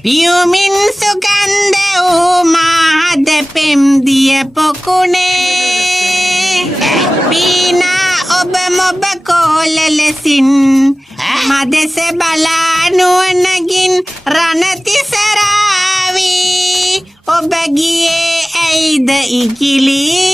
පියුමින් සුගන්ධ වූ මාහද පෙම්දිය පොකුණේ. පීනා ඔබ මොබ කෝල ලෙසින් මදෙස බලානුවනගින් රණතිසරාවී ඔබ ගියේ ඇයිද ඉකිලී?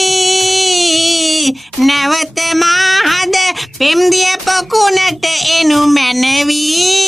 නැවත මාහද පෙම්දිය පොකුණට එනු මැනවී.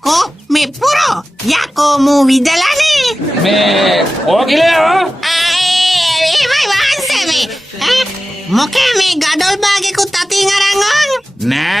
කෝ මේ පුරෝ යකෝ මූ විදලනේ? මේ ඕකිලයෝ ඒමයි වහන්සේමේ මොකේ මේ ගඩොල් බාගෙකුත් අතින් අරංගොන් නෑ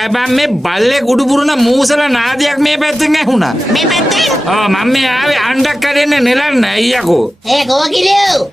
බං මේ බල්ලෙ කුඩුපුරුණ මූසල නාදයක් මේ පැත්තෙන් ඇහුණා. මේ පැත්තෙන්? ඕ මම මේ ආවේ අණ්ඩක් කඩෙන්න නෙලන්න අයියකෝ. ඒ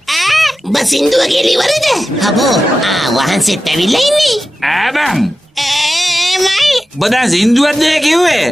ඈ උඹ සින්දුව කෙලිවරද හබෝ ආ වහන්සේත් ඇවිල්ලා ඉන්නේ. ඈ බං ඒමයි ඔබ දැන් සින්දුවක් දෙය කිව්වේ.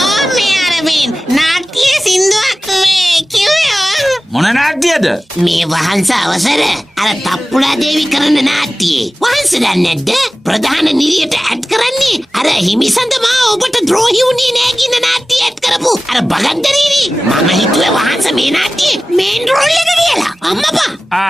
ඕ මේ අරබින් නාට්‍ය සින්දුවක් මේ කිව්වේ මොන නාට්‍යද? මේ වහන්ස අවසර. අර තප්පුලා දේවි කරන නාට්‍යයේ. වහන්ස දන්නේ නැද්ද? ප්‍රධාන නිරියට ඇඩ් කරන්නේ අර හිමිසඳ මා ඔබට ද්‍රෝහි වුණේ නෑ කියන නාට්‍ය ඇඩ් කරපු. අර බගන්දරීනි මම හිතුවේ වහන්ස මේ නාට්‍යයේ මේන් රෝල් එක කියලා. අම්මපා. ආ,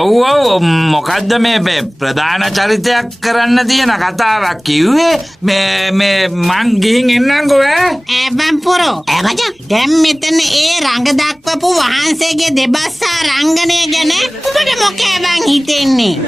ඔව් ඔව්. මොකද්ද මේ ප්‍රධාන චරිතයක් කරන්න තියෙන කතාවක් කිව්වේ? මේ මේ මං ගිහින් එන්නම්කෝ ඈ? ඇබම් පුරෝ ඈ මචං. දැන් මෙතන ඒ රඟ දක්වපු වහන්සේගේ දෙබස්සා රංගනය ගැන උඹට මොකෑබං හිතෙන්නේ?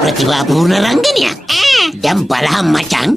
ප්‍රතිවාපූර්ණ රංගනයක්. දැම් බලහම් මචන්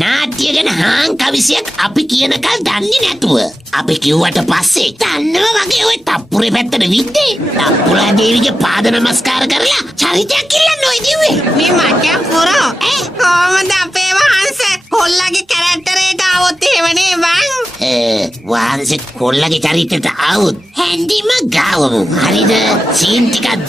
නාට්‍ය ගැන හාන් කවිසියක් අපි කියනකල් දන්නේ නැතුව. අපි කිව්වට පස්සේ දන්නව වගේ ඔය තප්පුරේ පැත්තට විද්දේ තප්පුලා දේවිගේ පාද නමස්කාර කරලා චරිතයක් කිල්ලන්න ඔය දිව්වේ. මේ මචන් පුරෝ. ඒ කොහොමද අපේ වහන්ස කොල්ලගේ කැරක්ටරේට આવොත් එහෙමනේ බං? ඒ වහන්සේ කොල්ලගේ චරිතයට ආව හැන්දිම ගාවමු. හරිද? සීන් ටිකක්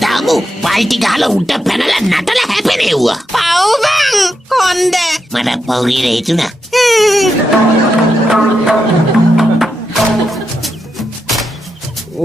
දාමු. පල්ටි ගහලා උඩ පැනලා නටලා හැපෙනෙව්වා. පව් බං කොන්ද. මට පෞගීර හිතුණා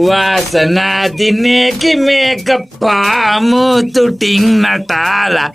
වාසනා දිනේකි මේක පාමු තුටින් නටාලා.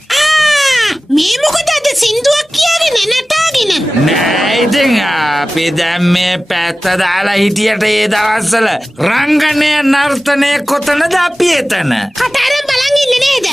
මේ මොකද අද සින්දුවක් කියාගෙන නටාගෙන නෑ ඉතින් අපි දැන් මේ පැත්ත දාලා හිටියට ඒ දවස්වල රංගනය නර්තනය කොතනද අපි එතන? කටාරම් බලන් ඉන්නේ නේද?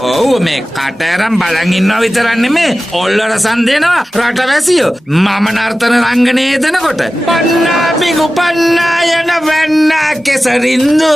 ඔව් මේ කටරම් බලන් ඉන්නවා විතරක් නෙමේ. ඔල්ලරසන් දෙනවා රටවැසියෝ. මම නර්තන රංගනයේ එතනකොට පන්නා බිගු පන්නා යන වැන්නා කෙසරින්දු.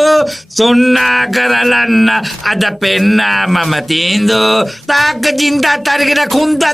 සොන්නා කරලන්න අද පෙන්නා මම තීන්දු. තාක්ක චින්තා තරිගෙන කුන්දත්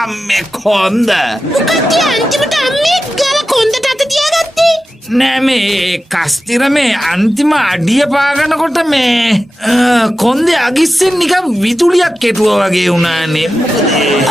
අම්මේ කොන්ද. මොකක්ද අන්තිමට අම්මේ ගාල නෑ මේ කස්තිර මේ අන්තිම අඩිය පාගනකොට මේ කොන්දේ අගිස්සෙන් නිකම් විතුලියක් කෙටුව වගේ වුණානේ?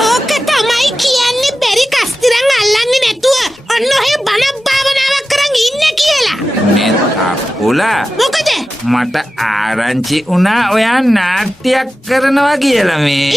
ඕක තමයි කියන්නේ බැරි කස්තිරන් අල්ලන්නේ නැතුව ඔන්න ඔහෙ බණක් භාවනාවක් කරන් ඉන්න කියලා. මොකද? මට ආරංචි වුණා ඔයා නාට්‍යයක් කරනවා කියලා මේ?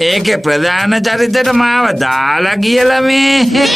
ඒකේ ප්‍රධාන චරිතට මාව දාලා කියලා මේ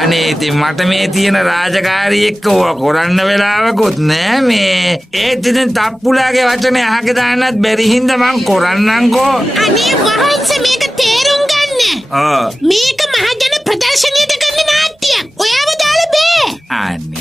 අනේ ඉතින් මට මේ තියෙන රාජකාරී එක්ක ඕවා කරන්න වෙලාවකුත් නෑ මේ ඒත් ඉතින් තප්පුලාගේ වචනේ අහක දාන්නත් බැරි හින්දා මං කරන්නම්කෝ අනේ වහන්සේ මේක තේරුම් ගන්න. ආ මේක මහජන ප්‍රදර්ශනයට කරන නාට්‍යයක්. ඔයාව දාලා බෑ. අනේ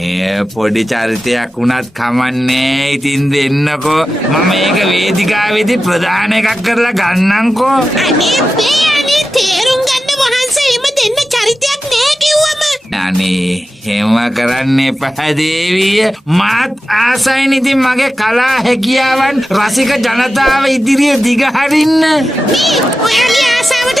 පොඩි චරිතයක් වුණත් කමන්නේ ඉතින් දෙන්නකෝ මම ඒක වේදිකාවේදී ප්‍රධාන එකක් කරලා ගන්නම්කෝ අනේ බෑ අනේ තේරුම් ගන්න වහන්සේ එම දෙන්න චරිතයක් නෑ කිව්වම. අනේ හෙම කරන්න එපා දේවිය මාත් ආසයින් ඉතින් මගේ කලා හැකියාවන් රසික ජනතාව ඉදිරියේ දිගහරින්න මේ ඔයාගේ ආසාවට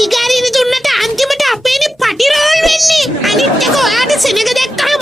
දිගාරින දුන්නට අන්තිමට අපේනේ පටිරෝල් වෙන්නේ. අනිත් එක ඔයාට සෙනග දැක්කම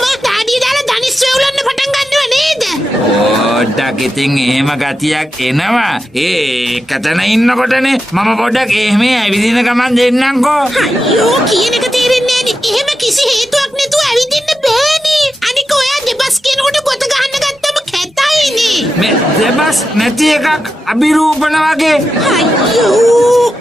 පොඩ්ඩක් ඉතින් එහෙම ගතියක් එනවා ඒ එකතන ඉන්නකොටනේ මම පොඩ්ඩක් එහෙම ඇවිදින ගමන් දෙන්නම්කෝ අයියෝ කියන එක තේරෙන්නේ නෑනේ. එහෙම කිසි හේතුවක් නැතුව ඇවිදින්න බෑනේ. අනික ඔයා දෙබස් කියනකොට ගොත ගහන්න ගත්තම කැතයිනේ. මේ දෙබස් නැති එකක් අභිරූපණ වගේ අයියෝ.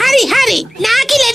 හරි හරි. නාකි ලෙඩෙක්ගේ චරිතයක් හදලා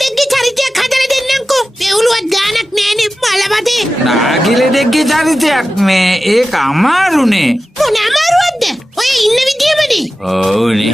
වෙවුලුවත් ගානක් නෑනේ මලබතේ. නාගිලෙඩෙක්ගේ චරිතයක් මේ ඒක අමාරුනේ මොන අමාරුවක්ද? ඔය ඉන්න විදියමනේ. ඔවුනේ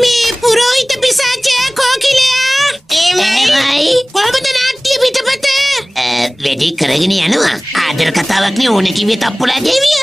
මේ පුරෝහිත පිසාචයා කෝකිලයා. එහෙමයි. කොහොමද නාට්‍ය පිටපත? වැඩි කරගෙන යනවා ආදර කතාවක් නේ ඕන කිව්වේ තප්පුලා දේවිය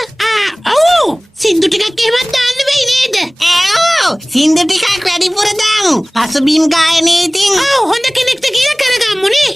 ඔව්. සින්දු ටිකක් එහෙමත් දාන්න වෙයි නේද? ඇවෝ සින්දු ටිකක් වැඩිපුර දාමු පසුබිම් ගායනේ ඉතින් ඔව් හොඳ කෙනෙක්ට කියලා කරගම්මුනේ.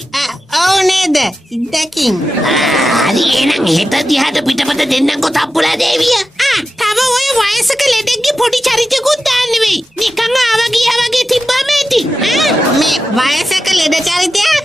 ඔව් නේද ඉද්දකින් හරි එහෙනම් හෙට දිහාට පිටපත දෙන්නම්කෝ තප්පුලා දේවිය ආ තව ඔය වයසක ලෙඩෙක්ගේ පොඩි චරිතකුත් දාන්න වෙයි. නිකන් ආවා ගියා වගේ තිබ්බම ඇති. මේ වයසක ලෙඩ චරිතයක්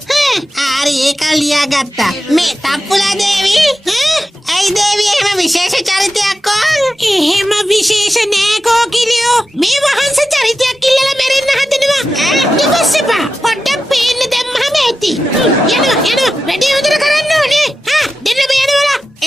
ආරි ඒක ලියාගත්තා මේ තප්පුලා දේවී ඈ? ඇයි දේවී එහෙම විශේෂ චරිතයක් ඕන් එහෙම විශේෂ නෑ කෝකිලියෝ. මේ වහන්ස චරිතයක් ඉල්ලලා මැරෙන්න හදනවා. ඈ? ඉවස් එපා. පොඩ්ඩක් පේන්න දැම්මහම ඇති. හ්ම්, යනවා යනවා. වැඩේ හොඳට කරන්න ඕනේ. හා දෙන්න බෑ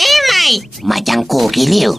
එහෙමයි මචං කෝකිලියෝ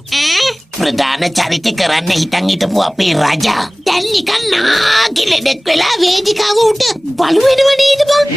ප්‍රධාන චරිත කරන්න හිතන් හිටපු අපේ රජා දැන් නිකන් නාකි ලෙඩෙක් වෙලා වේදිකාව උට බලු වෙනව නේද බං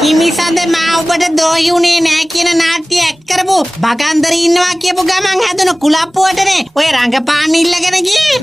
හිමිසඳ මා ඔබට දෝයුනේ නෑ කියන නාට්‍ය ඇක් කරපු බගන්දර ඉන්නවා කියපු ගමන් හැදුන කුලප්පුවටනේ ඔය රංගපාන්න ඉල්ලගෙන ගියේ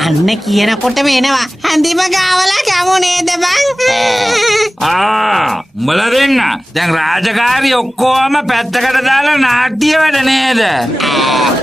අන්න කියනකොටම එනවා හැඳිම ගාවලා කැමු නේද බං ආ උඹල දෙන්න දැන් රාජකාරි ඔක්කොම පැත්තකට දාලා නාට්‍ය වැඩ නේද?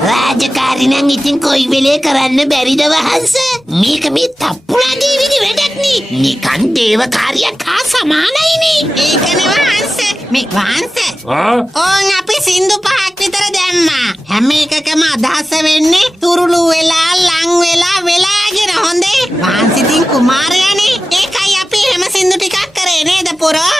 රාජකාරි නම් ඉතින් කොයි වෙලේ කරන්න බැරිද වහන්ස? මේක මේ තප්පුලා දේවිගේ වැඩක් නේ නිකන් දේව කාර්යයක් හා සමානයිනේ. ඒකනේ වහන්ස. මේ වහන්ස. ආ? ඕන් අපි සින්දු පහක් විතර දැම්මා. හැම එකකම අදහස වෙන්නේ තුරුළු වෙලා ලං වෙලා වෙලාගෙන හොඳේ. වහන්සිතින් කුමාරයනේ. ඒකයි අපි හැම සින්දු ටිකක් කරේ නේද පුරෝ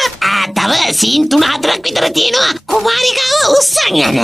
තව සීන් තුන හතරක් විතර තියෙනවා. කුමාරිකාව උස්සන් යන.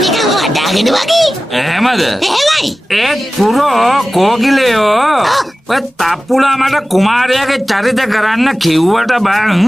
නිකන් වඩාගෙන වගේ. එහෙමද? එහෙමයි. ඒත් පුරෝ කෝකිලයෝ. ඔය තප්පුලා මට කුමාරයාගේ චරිත කරන්න කිව්වට බං.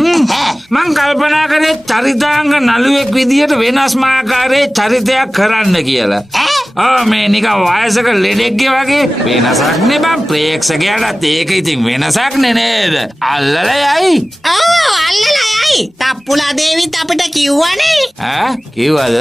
මං කල්පනා කරේ චරිතාංග නළුවෙක් විදියට වෙනස්මාකාරයේ චරිතයක් කරන්න කියලා. ආ මේ නිකන් වයසක ලෙඩෙක්ගේ වගේ වෙනසක් නේ බං. ප්‍රේක්ෂකයාටත් ඒක ඉතින් වෙනසක් නේ නේද? අල්ලලා යයි. ඕ අල්ලලා යයි තප්පුලා දේවිත් අපිට කිව්වනේ ඈ? කිව්වද?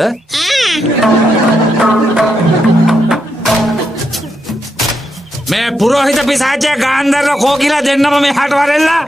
මේ පුරෝහිත පිසාචය ගාන්ධර්ව කෝකිලා දෙන්නම මෙහාට වරෙල්ලා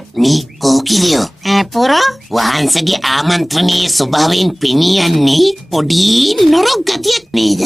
කෝකිලියෝ. ඈ පුරෝ? වහන්සගේ ආමන්ත්‍රණයේ ස්වභාවයෙන් පෙනියන්නේ පොඩි නොරොක් ගතියක් නේද?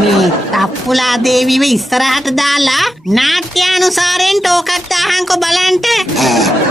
මේ තප්පුලා දේවිව ඉස්සරහට දාලා නාට්‍යානුසාරයෙන් ටෝකත් අහන්කො බලන්ට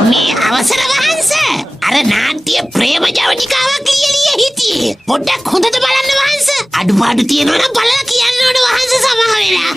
මේ අවසර වහන්ස අර නාට්‍ය ප්‍රේම ජවනිකාවක් ලියලිය හිටියේ. පොඩ්ඩක් හොඳට බලන්න වහන්ස. අඩුපාඩු තියෙනවා නම් බලලා කියන්න ඕන වහන්ස සමහ වෙලා.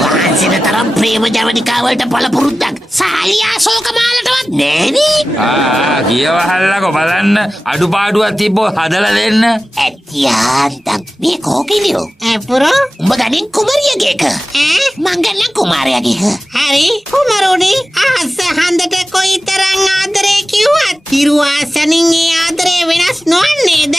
වහන්ස වහන්සේන තරම් ප්‍රේම ජවනිකාවලට පළපුරුද්දක් සාලියා සෝකමාලටවත් නෑනේ ආ කියවහල්ලකො බලන්න අඩුපාඩුවක් තිබ්බෝ හදලා දෙන්න. ඇත්තියාන්තක් මේ කෝකිලියෝ. ඇපුරෝ? උඹ ගනින් කුමරියගේක? ඈ? මංගන්න කුමාරයගේක. හරි. කුමරුනි අහස හන්දට කොයි තරං ආදරේ කිව්වත් හිරුවාසනින් ඒ ආදරේ වෙනස් නොවන්නේද?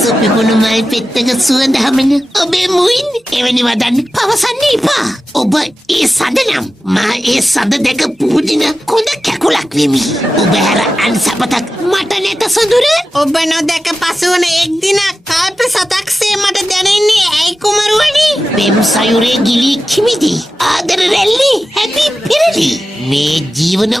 සුපිපුුණු මල් පෙත්තක සුවඳ හමන ඔබේ මුයින් එවැනි වදන්න පවසන්න එපා. ඔබ ඒ සඳනම් මා ඒ සඳ දැක පූජින කොඳ කැකුලක් වෙමි. ඔබ හැර අන් සපතක් මට නැත සඳුර? ඔබ නොදැක පසුවන එක් දිනක් කල්ප සතක්සේ මට දැනෙන්නේ ඇයි කුමරුවනි? පෙම් සයුරේ ගිලී කිමිදී. ආදර රැල්ලි. හැපි පෙරලි. මේ ජීවන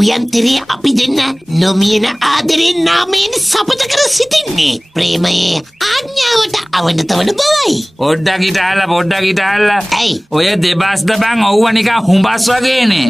උයන්තරේ අපි දෙන්න නොමියන ආදරේ නාමයෙන් සපත කර සිටින්නේ. ප්‍රේමයේ ආඥාවට අවනතවන බවයි. පොඩ්ඩක් හිටහල්ලා පොඩ්ඩක් හිටහල්ලා ඇයි? ඔය දෙබස් දබං ඔව්ව නිකන් හුඹස් වගේනේ.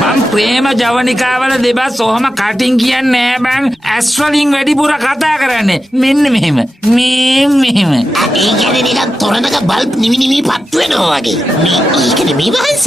මං ප්‍රේම ජවනිකාවල දෙබස් ඔහම කටින් කියන්නේ නෑ බං ඇස් වලින් වැඩිපුර කතා කරන්නේ. මෙන්න මෙහෙම. මේ මෙහෙම. ආ, ඒ ගැන නිකන් තොරණක බල්බ් නිමි නිමි පත්තු වෙනවා වගේ. මේ ඒකන මේ වහන්ස.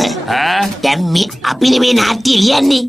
දැන් මේ අපිනේ මේ නාට්‍ය ලියන්නේ.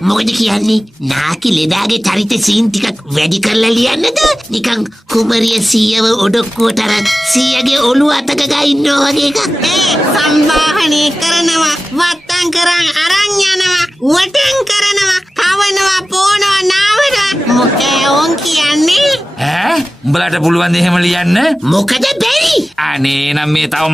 මොකද කියන්නේ? නාකි ලෙඩාගේ චරිත සීන් ටිකක් වැඩි කරලා ලියන්නද? නිකන් කුමරිය සීයව ඔඩොක්කුවට අරන් සීයගේ ඔළුව අතක ගා වගේ එකක්. ඒ සම්බාහනය කරනවා වත්තන් කරන් අරන් යනවා වටන් කරනවා කවනවා පෝනවා නාවනවා. මොකෑ ඔවුන් කියන්නේ? ඈ? උඹලට පුළුවන් එහෙම ලියන්න? මොකද බැරි? අනේ නම් මේ තව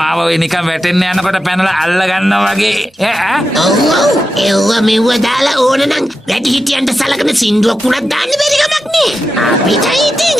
මාව ඔය නිකන් වැටෙන්න යනකොට පැනලා අල්ල ගන්නවා වගේ. ඈ ඔව් ඔව්. එව්ව මෙව්ව දාලා ඕන නම් වැඩි හිටියන්ට සලකන සින්දුවක් වුණත් දාන්න බැරි කමක් නේ. අපිට ඉතින්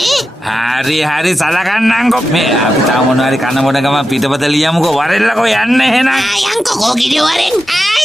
නේ? හරි හරි. සලකන්නංකො මේ අපි තාම මොනවාරි කන මොන ගම පිටපත ලියමුකෝ. වරෙල්ලකෝ යන්න එහෙනම්. ආයන් කොකෝ කිරිවරෙන් ආයන්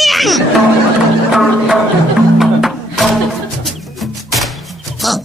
ඔව්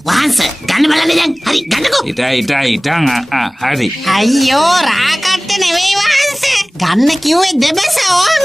වහන්ස ගන්න බලන්න දැන්. හරි ගන්නකෝ. හිටා හිටා හිටන් ආ, හරි. අයියෝ රාකට්ට නෙවෙයි වහන්ස. ගන්න කිව්වේ දෙබස ඕන්.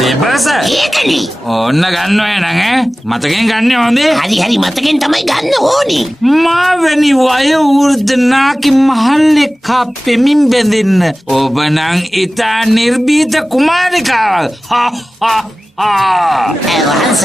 දෙබස? ඒකනේ. ඔන්න ගන්නවා එනං ඈ. මතකෙන් ගන්න හොඳේ හරි හරි මතකෙන් තමයි ගන්න ඕනේ. මාවැනි වය වෘර්ධනාකි මහල්ලෙක්කා පෙමින් බැඳන්න. ඔබ නං ඉතා නිර්බීත කුමාරිකාවල්. හා ඈ, වහන්ස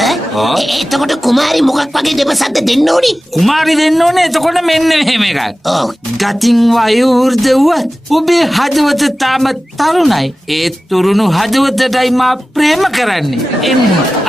එතකොට කුමාරි මොකක් වගේ දෙබසක්ද දෙන්න ඕනේ? කුමාරි දෙන්න ඕනේ. එතකොට මෙන්න මෙහෙම එකක් ගතින් වයවෘර්ධ වුවත් ඔබේ හදවත තාම තරුණයි. ඒත් තුරුණු හදවතටයි මා ප්‍රේම කරන්නේ. එන්න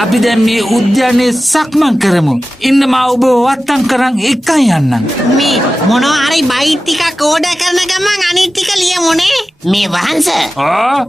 අපි දැන් මේ උද්‍යානයේ සක්මන් කරමු. ඉන්න මා ඔබ වත්තම් කරන් එකයි යන්නම් මේ මොනවා හරි බයිට් ටිකක් ඕඩර් කරන ගමන් අනිත් ටික ලියමුනේ. මේ වහන්ස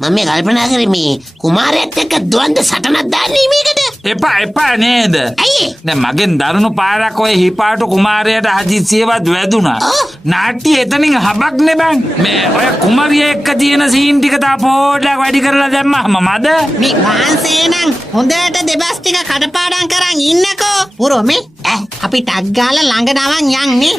මම කල්පනා කරේ මේ කුමාරයත් එක්ක දුවන්ද සටනක් දාන්නේ මේකට එපා එපා නේද? ඇයි? මගෙන් දරුණු පාරක් ඔය හිපාටු කුමාරයට හදිසියවත් වැදුනා. නාට්‍ය එතනින් හබක් නේ බං. මේ ඔය කුමරිය එක්ක තියෙන සීන් ටික තා පොඩ්ඩක් වැඩි කරලා දැම්මම මද? මේ වහන්සේ නම් හොඳට දෙබස් ටික කටපාඩම් කරන් ඉන්නකෝ. පුරෝ මේ. ඈ අපි ටක් ගාලා ළඟ නවන් යන්නේ.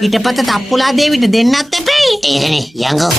පිටපත තප්පුලා දේවිට දෙන්නත් එපෙයි. එහෙනේ යංගෝ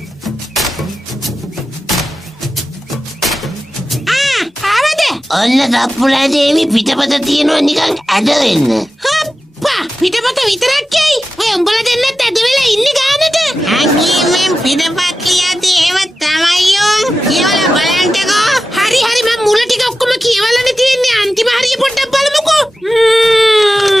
ඔන්න තප්පුලා දේවි පිටපත තියෙනවා නිකන් ඇද වෙන්න. හප්පා! පිටපත විතරක් යයි. ඔය උඹලා දෙන්නත් ඇද වෙලා ඉන්නේ ගානට. හැංගීමෙන් පිටපත් ලියදී ඒව තමයියෝ කියවලා බලන්නකෝ. හරි හරි මම මුල ටික ඔක්කොම කියවලානේ තියෙන්නේ අන්තිම හරිය පොඩ්ඩක් බලමුකෝ. ම්ම්.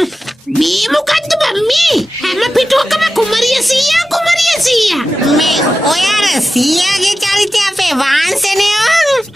මේ මොකද්ද බම් මේ හැම පිටුවකම කුමරිය සීයා කුමරිය සීයා මේ ඔය අර සීයාගේ චරිතය අපේ වහන්සේනේ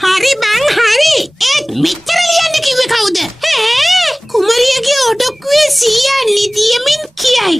හරි බං හරි ඒත් මෙච්චර ලියන්න කිව්වේ කවුද ඈ කුමරියගේ ඔඩොක්කුවේ සීයා නිදියමින් කියයි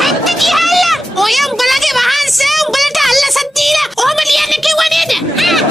ඇත්ත කියලා ඔය උඹලගේ වහන්සේ උඹලට අල්ලසක් දීලා ඔහම ලියන්න කිව්වා නේද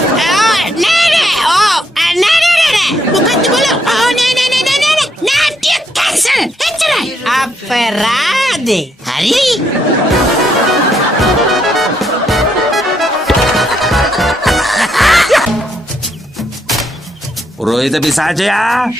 නෑ නෑ ඕ නෑ නෑ නෑ මොකද්ද බල ඕ නෑ නෑ නෑ නෑ නෑ නාට්‍ය කැන්සල් එච්චරයි අපරාදේ හරි පුරෝහිත පිසාචයා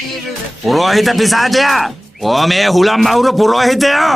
පුරෝහිත පිසාචයා ඕ මේ හුලම් බවුරු පුරෝහිතයෝ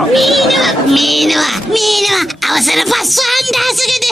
මීනවා මීනවා අවසර පස්වාන් දහසකද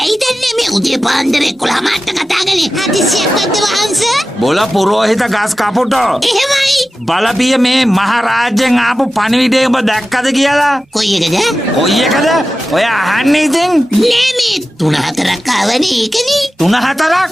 ඇයි දන්නේ මේ උදේ පාන්දර 11 මාට කතා කළේ? හදිසියක් වද්ද වහන්ස? බොල පුරෝහිත ගස් කපුටෝ. එහෙමයි. බලපිය මේ මහරාජ්‍යෙන් ආපු පණිවිඩය ඔබ දැක්කද කියලා? කොයි එකද? කොයි එකද? ඔය අහන්නේ ඉතින්. නෑ මේ තුන හතරක් ආවනේ ඒකනේ. තුන හතරක්?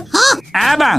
ඈ?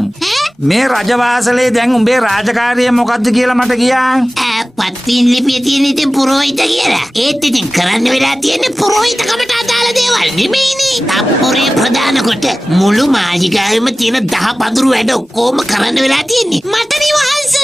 මේ රජවාසලේ දැන් උඹේ රාජකාරිය මොකක්ද කියලා මට කියා. ඈ පත්තින් ලිපිය තියෙන ඉතින් පුරෝහිත කියලා. ඒත් ඉතින් කරන්න වෙලා තියෙන්නේ පුරෝහිතකමට අදාළ දේවල් නෙමෙයිනේ. තප්පුරේ ප්‍රධාන කොට මුළු මාජිකාවෙම තියෙන දහ පඳුරු වැඩ ඔක්කොම කරන්න වෙලා තියෙන්නේ. මටනේ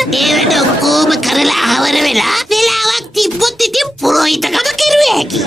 වහන්ස ඒ වැඩ ඔක්කොම කරලා ආවර වෙලා වෙලාවක් තිබ්බොත් ඉතින් පුරෝහිතකම කෙරුවේ හැකි.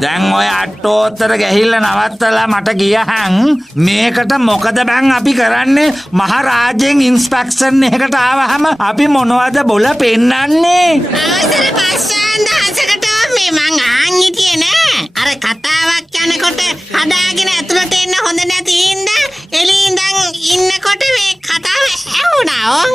දැන් ඔය අට්ටෝත්තර ගැහිල්ල නවත්තලා මට කියහන් මේකට මොකද බැන් අපි කරන්නේ? මහරාජයෙන් ඉන්ස්පෙක්ෂන් එකට ආවහම අපි මොනවද බොල පෙන්නන්නේ? අවසර පස්සන් දහසකට මේ මං ආන් හිටියේ නෑ අර කතාවක් යනකොට හදාගෙන ඇතුළට එන්න හොඳ නැති හින්දා එළියිඳන් ඉන්නකොට මේ කතාව ඇහුණා ඕන්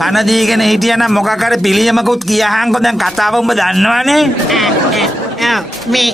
කනදීගෙන හිටියන මොකකර පිළියමකුත් කියහන්කො දැන් කතාව උඹ දන්නවනේ මේ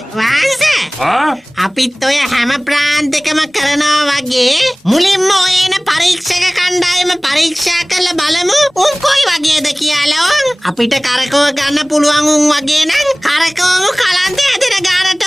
ආ? අපිත් ඔය හැම ප්‍රාන්තකම කරනවා වගේ මුලින්ම ඔය එන පරීක්ෂක කණ්ඩායම පරීක්ෂා කරලා බලමු උන් කොයි වගේද කියලා අපිට කරකව ගන්න පුළුවන් උන් වගේ නම් කරකවමු කලන්තේ ඇදෙන ගානට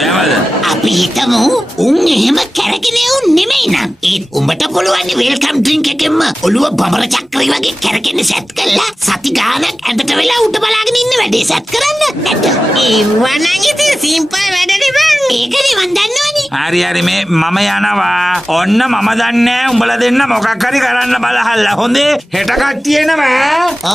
එහෙමද අපි හිතමු උන් එහෙම කැරගෙන උන් නෙමෙයි නම්. ඒත් උඹට පුළුවන් වෙල්කම් ඩ්‍රින්ක් එකෙන්ම ඔළුව බඹර චක්‍රය වගේ කැරකෙන්න සෙට් කරලා සති ගානක් ඇඳට වෙලා උඩ බලාගෙන ඉන්න වැඩේ සෙට් කරන්න. නැද්ද ඒවනං ඉතින් සිම්පල් වැඩනේ බං. ඒකනේ මන් දන්නවනේ. හරි හරි මේ මම යනවා. ඔන්න මම දන්නේ උඹල දෙන්න මොකක් හරි කරන්න බලහල්ලා. හොඳේ හෙට කට්ටියනවා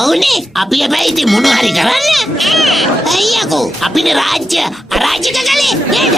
ඔවුනේ. අපි හැබැයි ඉතින් මොන හරි කරන්න. අයියකෝ අපිනේ රාජ්‍ය අරාජික කලේ නේද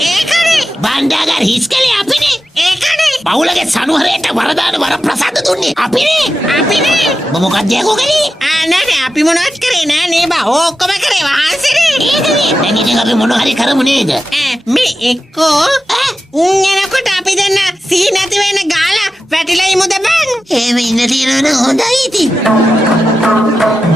ඒකනේ බණ්ඩාගාර හිස් කලේ අපිනේ. ඒකනේ. පවුලගේ සනුහරයට වරදාන වර ප්‍රසාද දුන්නේ අපිනේ. අපිනේ. මොකක්ද යකෝ කලේ ආනනේ අපි මොනවත් කරේ නෑ නේ බා ඔක්කොම කරේ වහන්සේනේ. ඒකනේ දැන් ඉතින් අපි මොන හරි කරමු නේද? මේ එක්කෝ? උන් එනකොට අපි දෙන්න සිහි නැති වෙන ගාලා වැටිලා ඉමුද බං එහෙම ඉන්න තියෙනවනම් හොඳයි ඉතින්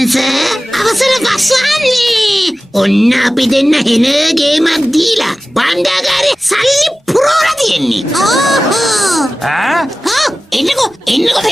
වහන්ස අවසර පස්වන්නේ ඔන්න අපි දෙන්න හෙන ගේමක් දීලා බණ්ඩාගාරේ සල්ලි පුරෝලා තියෙන්නේ. ඕහෝ එන්නකෝ එන්නකෝ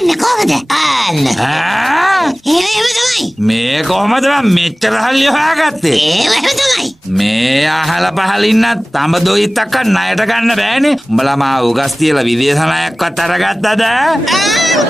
ආන්න කොහොමද? ආන්න ඈ? එහෙම එහෙම තමයි. මේ කොහොමද මෙච්චර හල්ලි හොයාගත්තේ? එහෙම තමයි. මේ අහල පහලින්නත් තඹ දොයිත්තක්ක ණයට ගන්න බෑනේ. උඹලා මා උගස් තියලා විදේශ ණයක්වත් අරගත්තද?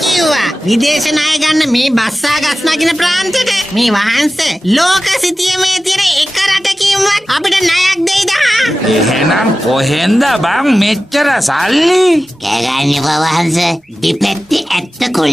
කිව්වා. විදේශ ණය ගන්න මේ බස්සා ගස් නගින ප්‍රාන්තෙට මේ වහන්සේ ලෝක සිතියමේ තියෙන එක රටකින්වත් අපිට ණයක් දෙයිද? එහෙනම් කොහෙන්ද බං මෙච්චර සල්ලි? කෑගන්න පවහන්ස දෙපැත්තේ ඇත්ත කොල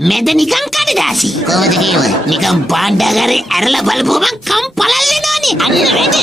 මෙද නිකං කඩදාසි. කොමද කියව නිකම් පාණ්ඩාගරේ ඇරල බලපුවම කම් පලල්ලෙනවානේ අන්න වැඩ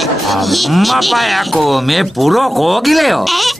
අම්මපයකෝ මේ පුරෝ කෝගිලයෝ ඈ?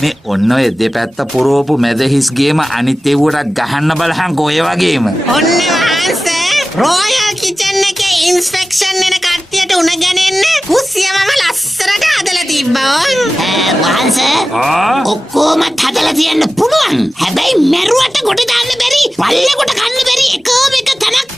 මේ ඔන්න ඔය දෙපැත්ත පුරෝපු මැදහිස්ගේම අනිත් එව්වටත් ගහන්න බලහන් කොය වගේම. ඔන්න වහන්සේ රෝයල් කිචන් එකේ ඉන්ස්පෙක්ෂන් එන කට්ටියට උණ ගැනෙන්න කුස්සියමම ලස්සරට හදලා තිබ්බවන් වහන්ස? ඔක්කෝමත් හදල තියන්න පුළුවන්. හැබැයි මැරුවට ගොඩ දාන්න බැරි පල්ලෙකොට කන්න බැරි එක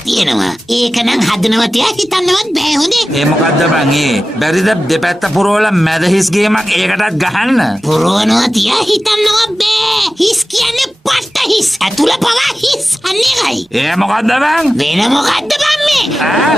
තියෙනවා. ඒකනම් හදනවතයා හිතන්නවත් බෑ හොඳේ. ඒ මොකක්ද බං ඒ? බැරිද දෙපැත්ත පුරෝල මැදහිස්ගේමක් ඒකටත් ගහන්න? පුරුවනවා තියා හිතන්නවා බෑ. හිස් කියන්නේ පට්ට හිස්. ඇතුළ පවා හිස්. අන්නේකයි ඒ මොකක්ද බං? වෙන මොකක්ද බම් මේ?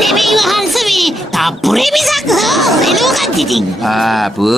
නෙමෙයි වහන්ස මේ තප්පුරේ මිසක් වෙන මොකක්ද ඉතින්? ආපු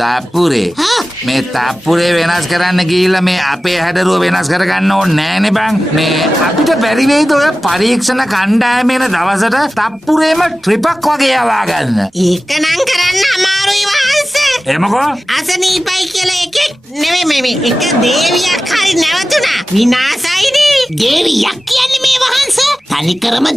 තප්පුරේ. හා? මේ තප්පුරේ වෙනස් කරන්න ගිහිල්ලා මේ අපේ හැඩරුව වෙනස් කරගන්න ඕනේ නෑනේ බං. මේ අපිට බැරි වෙයිද ඔය පරීක්ෂණ කණ්ඩායමේන දවසට තප්පුරේම ට්‍රිපක් වගේ යවා ගන්න. ඒකනම් කරන්න අමාරුයි වහන්සේ. එමකෝ? අසනීපයි කියලා එකෙක් නෙමෙයි මේ මේ එක දේවියක් හරි නැවතුණා. විනාසයිනේ දේවියක් කියන්නේ මේ වහන්ස? තනිකරම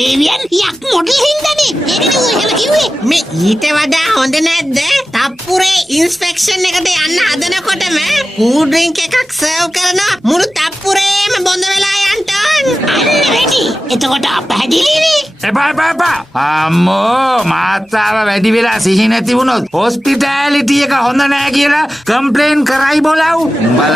දේවියන් යක් මොඩල් හින්දනේ. ඒකනේ ඌ එහෙම කිව්වේ. මේ ඊට වඩා හොඳ නැද්ද? තප්පුරේ ඉන්ස්පෙක්ෂන් එකට යන්න හදනකොටම කූල් ඩ්‍රින්ක් එකක් සර්ව් කරන මුළු තප්පුරේම බොඳ වෙලා යන්න ඕන්. අන්න වැඩි එතකොට පැහැදිලිනේ. එපා එපා එපා. අම්මෝ මාත්‍රාව වැඩි වෙලා සිහි නැති වුණොත් හොස්පිටෑලිටි එක හොඳ නෑ කියලා කම්ප්ලේන් කරයි බොලව්. උඹල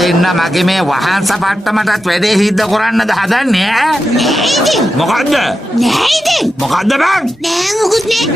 දෙන්න මගේ මේ වහන්ස පට්ටමටත් වැඩේ සිද්ධ කරන්නද හදන්නේ ඈ? නෑ ඉතින්. මොකද්ද? නෑ ඉතින්. මොකද්ද බං? නෑ මුකුත් නෑ.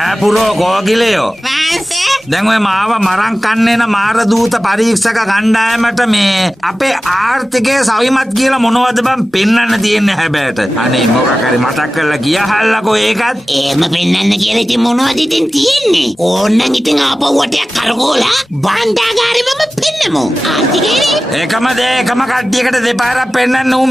ඈ පුරෝ කෝකිලයෝ. වහන්සේ දැන් ඔය මාව මරන් කන්නේන මාර දූත පරීක්ෂක කණ්ඩායමට මේ අපේ ආර්ථිකය සවිමත් කියලා මොනවද බං පෙන්වන්න තියෙන්නේ හැබෑට? අනේ මොකක් හරි මතක් කරලා කියහල්ලකෝ ඒකත්. එහෙම පෙන්වන්න කියලා ඉතින් මොනවද ඉතින් තියෙන්නේ? ඕන්නම් ඉතින් ආපහු වටයක් කරකෝලා බණ්ඩාගාරෙමම පෙන්නමු. ආර්ථිකේනේ ඒකම දේ එකම කට්ටියකට දෙපාරක් පෙන්වන්න උන්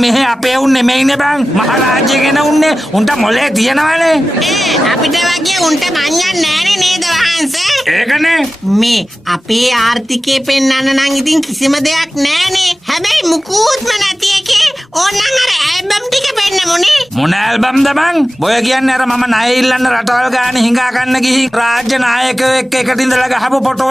මෙහෙ අපේ උන් නෙමෙයිනේ බං. මහරාජ්‍ය කෙන උන්නේ උන්ට මොලේ තියෙනවනේ. ඈ, අපිට වගේ උන්ට මංගන් නෑනේ නේද වහන්සේ? ඒකනේ මේ අපේ ආර්ථිකය පෙන්වන්න නම් ඉතින් කිසිම දෙයක් නෑනේ හැබැයි මුකුත්ම නැති එකේ ඕන්නම් අර ඇල්බම් ටික පෙන්නමුනේ මොන ඇල්බම්ද බං බොය කියන්නේ අර මම ණය ඉල්ලන්න රටවල් ගානේ හිඟා ගන්න ගිහින් රාජ්‍ය නායකයෝ එක්ක එකට ඉඳලා ගහපු ෆොටෝ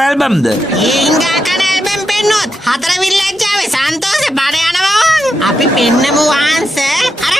ඇල්බම්ද ඒ හිංගා කන ඇල්බම් පෙන්නුවොත් හතර විල්ලජ්ජාවේ සන්තෝෂෙ බඩ යනවා. අපි පෙන්නමු වහන්සේ අර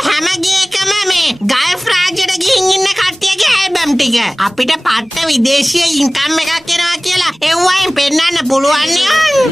ටික. අපිට පට්ට විදේශීය ඉන්කම් එකක් එනවා කියලා එව්වයින් පෙන්වන්න පුළුවන්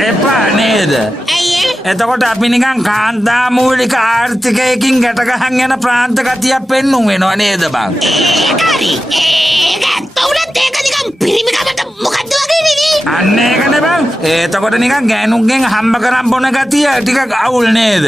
එපා නේද? ඇයි ඒ? එතකොට අපි නිකන් කාන්තා මූලික ආර්ථිකයකින් ගැට ගහන් යන ප්‍රාන්ත ගතියක් පෙන්නුම් වෙනවා නේද බං? ඒක හරි. ඒක ඇත්ත වුණත් ඒක නිකන් පිරිමිකමට මොකද්ද වගේ නෙවේ අන්න ඒකනේ බං. එතකොට නිකන් ගෑනුන්ගෙන් හම්බ කරන් බොන ගතිය ටිකක් අවුල් නේද?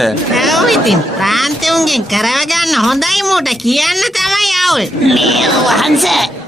ඔව් ඉතින් ප්‍රාන්තෙවුන්ගෙන් කරව ගන්න හොඳයි මූට කියන්න තමයි අවුල්. මේ වහන්ස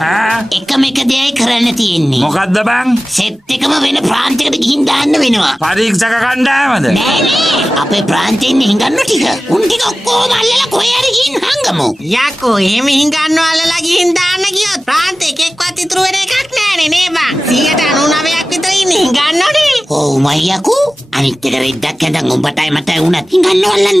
එකම එක දෙයයි කරන්න තියෙන්නේ. මොකද්ද බං? සෙට් එකම වෙන ප්‍රාන්තයකට ගිහින් දාන්න වෙනවා. පරීක්ෂක කණ්ඩායමද? නෑ නෑ. අපේ ප්‍රාන්තයෙන් හිඟන්නු ටික. උන් ටික ඔක්කොම අල්ලලා කොහේ හරි ගිහින් හංගමු. යකෝ එහෙම හිඟන්න අල්ලලා ගිහින් දාන්න ගියොත් ප්‍රාන්ත එකෙක්වත් ඉතුරු වෙන එකක් නෑනේ නේ බං? 199ක් විතර ඉන්නේ. හිඟන්නනේ ඔව් මයියකු අනිත් එක රෙද්දක් ඇඳන් උඹටයි මටයි වුණත් හිඟන්න වල්ලන්න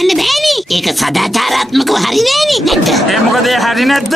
යන්න බෑනේ. ඒක සදාචාරාත්මකව හරි නෑනේ. නැද්ද? ඒ මොකද ඒ හරි නැද්ද?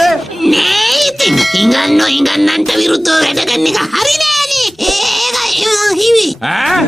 නෑ ඉතින්. හිඟන්නෝ හිඟන්නන්ට විරුද්ධව වැඩ ගන්න එක හරි නෑනේ. ඒකයි මං හිවි ඈ?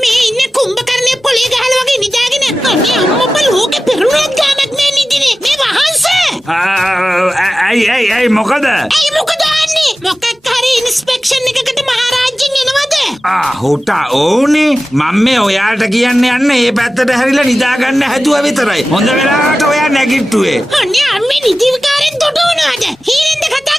මේ ඉන්න කුම්භකර්ණය පොලේ ගහලා වගේ නිදාගෙන අනේ අම්මපා ලෝකෙ පෙරුණත් ගානක් නෑ නිදිනේ. මේ වහන්සේ ආ, ඇයි ඇයි ඇයි මොකද ඇයි ආන්නේ මොකක් හරි ඉන්ස්පෙක්ෂන් එකකට මහරජයෙන් එනවද? ආහුට ඕනේ. මම මේ ඔයාට කියන්න යන්න ඒ පැත්තට හැරිලා නිදාගන්න හැදුව විතරයි. හොඳ වෙලාවට ඔයා නැගිට්ටුවේ. අනේ අම්මේ නිදිවිකාරෙන් දොඩ වුණාද? හීනෙන්ද කතා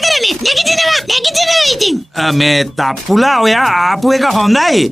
කරන්නේ? නැගිටිනවා නැගිටිනවා ඉතින්. මේ තප්පුලා ඔයා ආපු එක හොඳයි?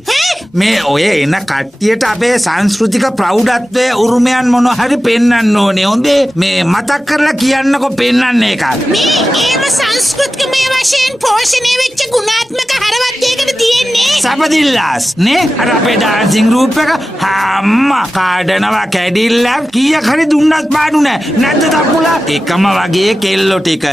මේ ඔය එන කට්ටියට අපේ සංස්කෘතික ප්‍රෞඩත්වය උරුමයන් මොන හරි පෙන්වන්න ඕනේ. හොඳේ මේ මතක් කරලා කියන්නකො පෙන්වන්න එකක්. මේ ඒම සංස්කෘතිකමය වශයෙන් පෝෂණය වෙච්ච ගුණාත්මක හරවත් දෙයකට තියෙන්නේ සපදිල්ලාස්. නේ? අර අපේ ඩාන්සිං රූප් එක හම්ම. කාඩනවා කැඩිල්ලක් කීයක් හරි දුන්නත් පාඩු නෑ. නැද්ද තප්පුලා එකම වගේ කෙල්ලෝ ටික.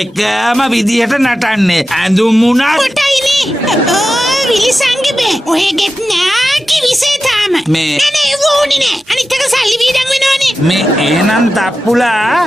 එකම විදිහට නටන්නේ. ඇඳුම් මුණත් කොටයිනේ. ඕ විලිසංගේ බෑ ඔයගෙත් නාකි විසේ තාම මේ- නනේ වෝනේ නෑ. අනිත් එක සල්ලි වීදන් වෙනවනේ. මේ එහෙනම් තප්පුලා?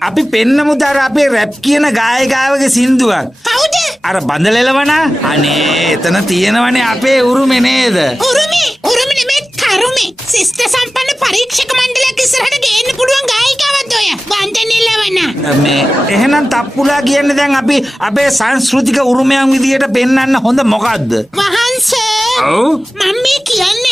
අපි පෙන්නමුද අර අපේ රැප් කියන ගායකාවගේ සින්දුවක්? කවුද අර බඳලෙලවන අනේ එතන තියෙනවනේ අපේ උරුමේ නේද? උරුමේ? උරුම නෙමේ කරුමේ. ශිෂ්ට සම්පන්න පරීක්ෂක මණ්ඩලයක් ඉස්සරහට ගේන්න පුළුවන් ගායිකාවත් ඔය? වන්දනෙලවන මේ එහෙනම් තප්පුලා කියන්නේ දැන් අපි අපේ සංස්කෘතික උරුමයන් විදියට පෙන්වන්න හොඳ මොකද්ද? වහන්සේ ඔව්. මම කියන්න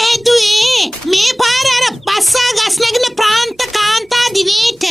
හැදුවේ. මේ පාර අර පස්සා ගස් නැගෙන ප්‍රාන්ත කාන්තා දිනේට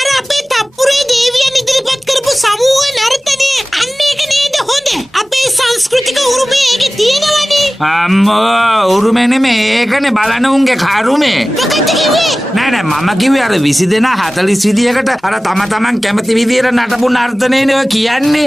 අර අපේ තප්පුරේ දේවියන් ඉදිරිපත් කරපු සමූහ නර්තනය අන්න ඒක නේද හොඳ අපේ සංස්කෘතික උරුමය ඒකේ තියෙනවනේ අම්මෝ උරුමේ නෙමේ. ඒකනේ බලනවුන්ගේ කරුමේ. මොකක්ද කිව්වේ නෑ නෑ මම කිව්වේ අර 20 දෙනා 40 විදියකට අර තම තමන් කැමති විදියට නටපු නර්තනයනේ ඔය කියන්නේ.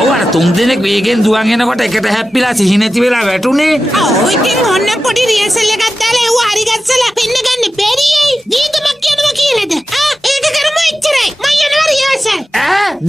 ඔව් අර තුන් දෙනෙක් වේගෙන් දුවන් එනකොට එකට හැප්පිලා සිහි නැති වෙලා වැටුනේ. ඔන්න පොඩි රියසල් එකක් දාලා ඒව හරි ගස්සලා පෙන්න ගන්න. බැරි ඇයි දීගමක් යනවා කියලාද? ඒක කරමු එච්චරයි. මම යනවා රියසල්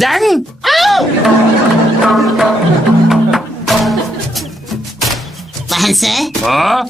දැන්? ඔව් වහන්ස?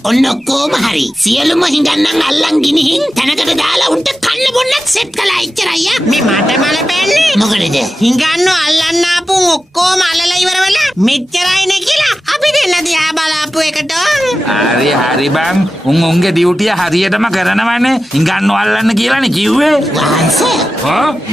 ඔන්න ඔක්කෝම හරි. සියලුම හිඟන්නන් අල්ලන් ගිනිහින් තැනකට දාලා උන්ට කන්න බොන්නත් සෙට් කළා එච්චරයි ආ. මේ මට මල පැන්නේ මොකටද? හිඟන්නු අල්ලන්න ආපු ඔක්කොම අල්ලලා ඉවර වෙලා මෙච්චරයිනේ කියලා අපි දෙන්න දිහා බලාපු එකට. හරි හරි බං. උන් උන්ගේ ඩියුටිය හරියටම කරනවනේ. හිඟන්න අල්ලන්න කියලානේ කිව්වේ. වහන්ස?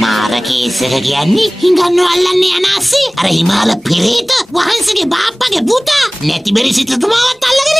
මාර කේස් එක කියන්නේ හිඟන්නු අල්ලන්න යන අස්සේ අර හිමාල පෙරේත වහන්සගේ බාප්පගේ පුතා නැති බැරි සිතතුමාවත් අල්ලගෙන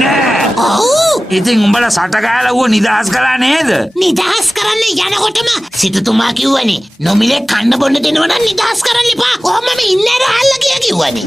නේ. ඔව්. ඉතින් උඹලා සටකාලා ඌව නිදහස් කළා නේද? නිදහස් කරන්න යනකොටම සිතතුමා කිව්වනේ නොමිලේ කන්න බොන්න දෙනවනම් නිදහස් කරන්න එපා. කොහොමම ඉන්න ඇර අල්ල කියලා කිව්වනේ.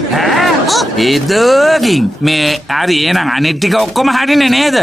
ඒදකින් මේ හරි ඒනම් අනිත් ටික ඔක්කොම හරිනේ නේද?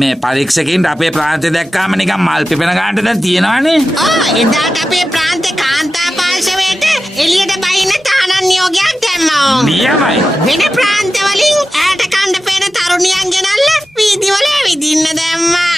මේ පරීක්ෂකින්ට අපේ ප්‍රාන්තය දැක්කාම නිකන් මල් පිපෙන ගානට දැන් තියෙනවනේ. ආ එදාට අපේ ප්‍රාන්තේ කාන්තා පාර්ශවයට එළියට බහින්න තානන් නියෝගයක් දැම්මා. නියමයි. වෙන ප්‍රාන්තවලින් ඈට කණ්ඩ පේන වීදිවල ඇවිදින්න දැම්මා.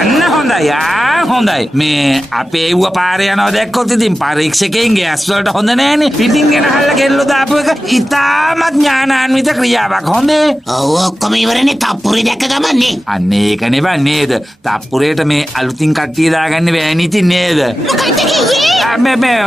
අන්න හොඳයි ආ හොඳයි. මේ අපේ එව්ව පාරේ යනවා දැක්කොත් ඉතින් පරීක්ෂකයින්ගේ ඇස් වලට හොඳ නෑනේ. පිටින් ගෙනහල්ලා කෙල්ලෝ දාපු එක ඉතාමත් ඥානාන්විත ක්‍රියාවක්. හොඳේ? ඔව් ඔක්කොම ඉවරනේ. තප්පුරේ දැක්ක ගමන්නේ. අන්න ඒක නෙබන් නේද? තප්පුරේට මේ අලුතින් කට්ටිය දාගන්න බෑනේ ඉතින් නේද? මොකක්ද කිව්වේ? මේ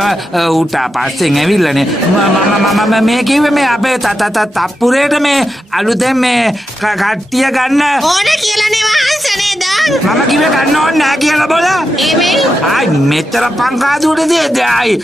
ඌට පස්සෙන් ඇවිල්ලනේ මම මම මේ කිව්වේ මේ අපේ තත තප්පුරේට මේ අලුතෙන් මේ කට්ටිය ගන්න ඕන කියලානේ වහන්ස නේද? මම කිව්වේ ගන්න ඕනේ නෑ කියලා බොල. එමෙයි. ආයි මෙච්චර පංකාදුවට දේද ආයි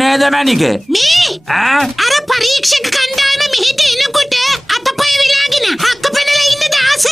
නේද මැනිකේ මේ? ඈ? අර පරීක්ෂක කණ්ඩායම මෙහෙට එනකොට අතපය වෙලාගෙන හක්ක පැනලා ඉන්න දාස.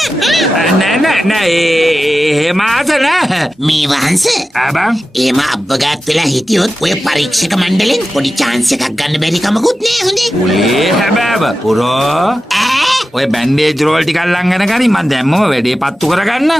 නෑ නෑ නෑ ඒ- එහෙම ආස නෑ. මේ වහන්ස ආබං? ඒම අබ්බගත් වෙලා හිටියොත් ඔය පරීක්ෂක මණ්ඩලෙන් පොඩි chance එකක් ගන්න බැරි කමකුත් නෑ හොඳේ. උලේ හැබෑව. පුරෝ. ඈ ඔය බැන්ඩේජ් රෝල් ටිකක් ළඟන කරින් මං දැම්මම වැඩේ පත්තු කරගන්න.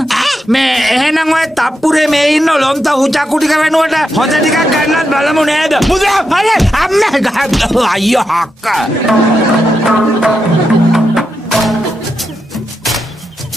මේ එහෙනම් ඔය තප්පුරේ මේ ඉන්න ලොම්ත උචක්කු ටික වෙනුවට හොඳ ටිකක් ගන්නත් බලමු නේද? මුදා අනේ අම්මා ගහ අයියෝ හක්ක.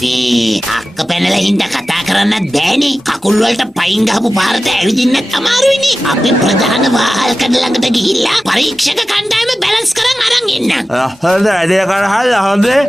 මේ අක්ක පැනලා හින්දා කතා කරන්නත් බෑනේ. කකුල් වලට පයින් ගහපු පාරට ඇවිදින්නත් අමාරුයිනේ. අපි ප්‍රධාන වාහල් කඩ ළඟට ගිහිල්ලා පරීක්ෂක කණ්ඩායම බැලන්ස් කරන් අරන් එන්න. ලස්සනට වැඩේ කරහල්ලා හොඳේ.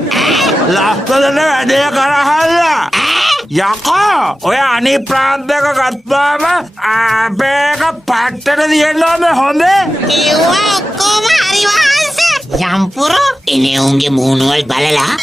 ලස්සනට වැඩේ කරහල්ලා. යකෝ ඔය අනි ප්‍රාන්තයක ගත්තාම අපේක පට්ටට තියෙන්න ඕනේ හොඳේ. ඒවා ඔක්කොම හරි වහන්ස. යම්පුරෝ එනේ උන්ගේ මූණවල් බලලා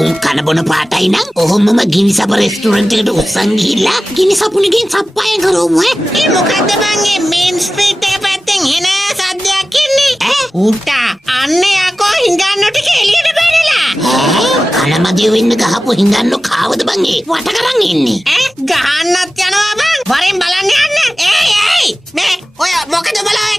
උන් කන බොන පාටයි නම් ඔහොමම ගිනිසප රෙස්ටුරන්ට් එකට උස්සන් ගිහිල්ලා ගිනිසපුණකින් සප්පාය කරමු ඈ. ඒ මොකද්ද බං මේ මේන් ස්ට්‍රීට් එක පැත්තෙන් එන සද්දයක් එන්නේ? ඈ උටා අන්න යකෝ හිඟන්නු ටික එළියට බැනලා. ඈ කනමදිය වෙන්න ගහපු හිඟන්නු කාවද බං ඒ වට කරන් ඉන්නේ. ඈ ගහන්නත් යනවා බං. වරෙන් බලන්න යන්න. ඒයි ඒයි මේ ඔය මොකද බලා ඔය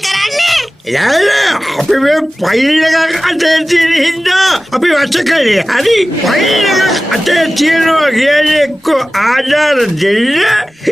කරන්නේ? යන්න අපි මේ පයිල් එකක් අතේ තියෙන හින්දා අපි වච කළේ හරි? පයිල් එකක් අතේ තියෙනවා කියන්නේ එක්ක ආධාර දෙන්න.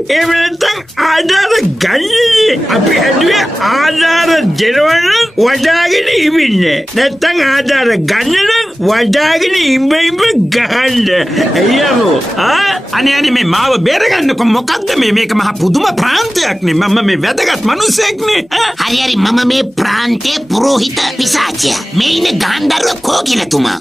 එහෙම නැත්නම් ආධාර ගන්න. අපි හැදුවේ ආධාර දෙනවනම් වඩාගෙන ඉමින්නේ. නැත්නම් ආධාර ගන්න වඩාගෙන ඉම්බ ඉම්බ ගහන්න. අයියෝ ආ? අනේ අනේ මේ මාව බේරගන්නකො මොකක්ද මේ? මේක මහ පුදුම ප්‍රාන්තයක්නේ මම මේ වැදගත් මිනිසෙක්නේ? හරි හරි. මම මේ ප්‍රාන්තයේ පුරෝහිත පිසාචය. මේ ඉන්නේ ගාන්ධර්ව කෝකිලතුමා.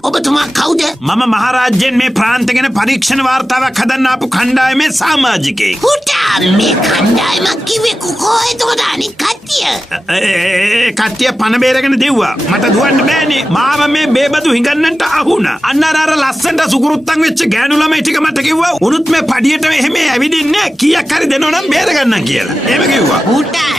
ඔබතුමා කවුද? මම මහරාජ්‍යයෙන් මේ ප්‍රාන්ත ගැන පරීක්ෂණ වාර්තාවක් හදන්න ආපු කණ්ඩායමේ සමාජිකයෙක් හුටා මේ කණ්ඩායම කිව්වේ කුකෝ එතකොට අනික් කට්ටිය. ඒ- කට්ටිය පණ බේරගෙන දෙව්වා මට දුවන්න බෑනේ මාව මේ බේබදු හිඟන්නන්ට අහුණා අන්න අර අර ලස්සනට සුකුරුත්තන් වෙච්ච ගෑනු ළමයි ටික මට කිව්වා උනුත් මේ පඩියට එහෙම ඇවිදින්නේ කීයක් හරි දෙනවනම් බේරගන්නම් කියලා එහෙම කිව්වා උටා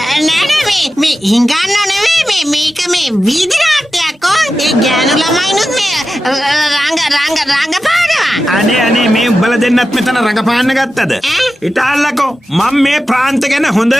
නෑ නෑ මේ මේ හිඟන්නෝ නෙවෙයි මේ මේක මේ වීදි නාට්‍යයක් ඕ. ඒ ගෑනු ළමයිනුත් මේ රංග රංග රංග පානවා. අනේ අනේ මේ උඹල දෙන්නත් මෙතන රඟපාන්න ගත්තද? ඉතාල්ලකෝ මම මේ ප්‍රාන්ත ගැන හොඳ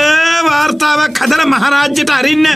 වාර්තාවක් හදලා මහරාජ්‍යයට අරින්න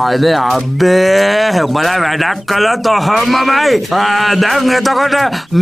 හද අබ්බේ උඹලා වැඩක් කළොත් ඔහොමමයි දැන් එතකොට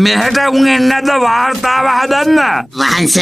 මෙහෙට උන් එන්නද වාර්තාව හදන්න වහන්ස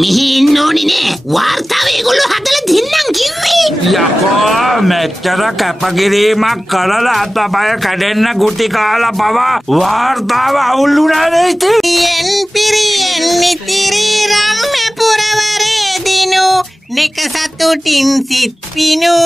මෙහි ඉන්න ඕනි නෑ. වාර්තාව ඒගොල්ලෝ හදලා දෙන්නම් කිව්වේ. යකෝ මෙච්චර කැපකිරීමක් කරලා අතපය කැඩෙන්න ගුටි කාලා පවා වාර්තාව අවුල්ලුනානේ ඉතින් පියෙන් පිරියෙන් නිතිරි රම්ය පුරවරේ දිනු නෙක සතුටින් සිත් පිනු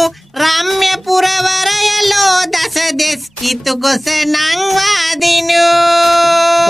රම්ය පුරවරය ලෝ දස දෙස් කිතු ගොස නංවාදිනු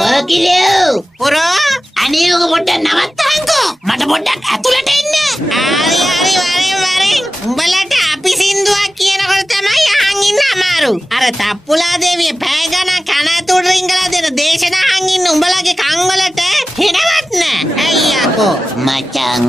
පොකිරියෝ පුරෝ! අනියෝක පොඩ්ඩක් නවත්තහන්කෝ මට පොඩ්ඩක් ඇතුළට එන්න! ආරි ආරි වරෙන් වරෙන්. උඹලට අපි සින්දුවක් කියනකොට තමයි අහන් ඉන්න අමාරු. අර තප්පුලා දේවිය පැය ගණන් කන ඇතුළට රිංගලා දෙන දේශන අහන් ඉන්න උඹලගේ කන් වලට හෙනවත් නෑ. අයියකෝ මචං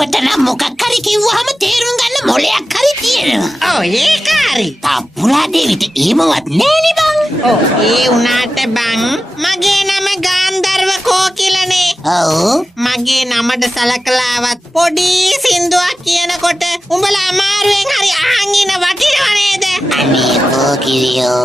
උඹට නම් මොකක් හරි කිව්වහම තේරුම් ගන්න මොලයක් හරි තියෙනවා. ඔව් ඒක හරි තප්පුලා දෙවිට ඒමවත් නෑනේ බං. ඔව් ඒ උනාට බං මගේ නම ගාන්ධර්ව කෝකිලනේ. ඔව්. මගේ නමට සලකලාවත් පොඩි සින්දුවක් කියනකොට උඹලා අමාරුවෙන් හරි අහන් ඉන්න වටිනව නේද? අනේ කෝකිරියෝ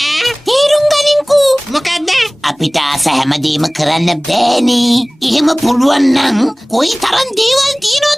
ඈ? තේරුම් ගනින්කෝ මොකද්ද අපිට ආස හැමදේම කරන්න බෑනේ. එහෙම පුළුවන් නම් කොයි තරම් දේවල් තියනවද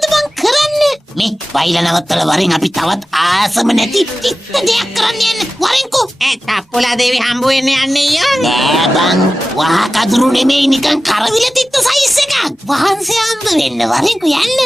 බං කරන්න? මේ බයිලා නවත්තලා වරෙන් අපි තවත් ආසම නැති තිත්ත දෙයක් කරන්න යන්න. වරෙන්කෝ. ඒ තප්පුලා දේවි හම්බ වෙන්න යන්නේ යෝ නෑ බං. වහ කදුරු නෙමෙයි නිකන් කරවිල තිත්ත සයිස් එකක්. වහන්සේ හම්බ වෙන්න වරෙන්කෝ යන්න.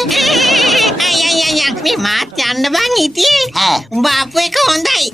අය අය අය මේ මාත් යන්න බං ඈ. උඹ ආපු එක හොඳයි.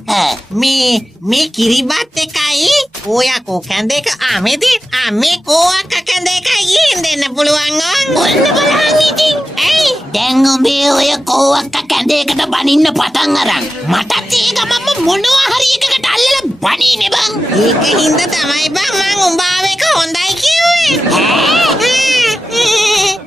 මේ මේ කිරිබත් එකයි ඕයා කෝ කැඳ එක ආ මෙති ආ මේ කෝවක්ක කැඳ එකයි දෙන්න පුළුවන් ඕන් ඔන්න බලන්න ඉතින්. ඇයි දැන් උඹේ ඔය කෝවක්ක කැඳේකට බනින්න පටන් අරන් මටත් ඒ ගමම්ම මොනවා හරි එකකට අල්ලලා බනීනේ බං. ඒක හින්ද තමයි බං මං උඹ ආව එක හොඳයි කිව්වේ.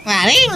වරෙන්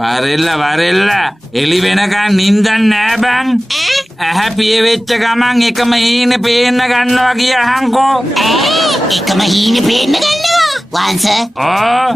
වරෙල්ල වරෙල්ල. එලි වෙනකන් නින්දන් නෑ බං. ඈ ඇහැ පියවෙච්ච ගමන් එකම හීන පේන්න ගන්නවා කියහන්කෝ ඈ එකම හීනේ පේන්න ගන්නවා. වංශ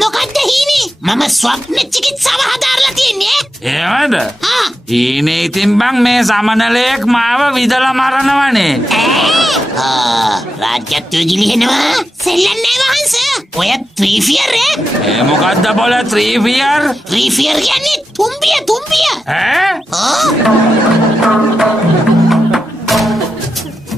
මොකක්ද හීනේ? මම ස්වප්න චිකිත්සාව හදාarලා තියන්නේ. එහෙමද? ආ. හීනේ ඉතින් බං මේ සමනලයෙක් මාව විදලා මරනවනේ. ආ රාජ්‍යත්වය ගිලිහෙනවා. සෙල්ලන්නේ වංශ. ඔය ත්‍රිෆියර් ඒ මොකක්ද බොල ත්‍රීෆියර් ත්‍රිෆියර් කියන්නේ තුම්බිය තුම්බිය.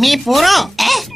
මේ පුරෝ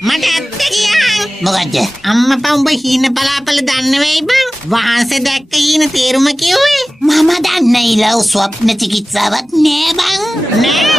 මට ඇත්ත කියහන් මොකද්ද? අම්මපා උඹ හීන බලාපල දන්න වෙයි බං වහන්සේ දැක්ක හීන තේරුම කිව්වේ මම දන්නේ ඉලව් ස්වප්න චිකිත්සාවක් නෑ බං. නෑ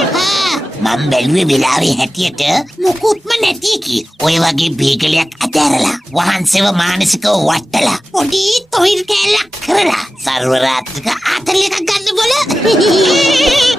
මම බැලුවේ වෙලාවේ හැටියට මුකුත්ම නැති කි. ඔය වගේ බීගලයක් අතෑරලා වහන්සේව මානසිකව වට්ටලා පොඩි තොইল කෑල්ලක් කරලා සර්වරාත්‍රික ආතල් එකක් ගන්න බොල.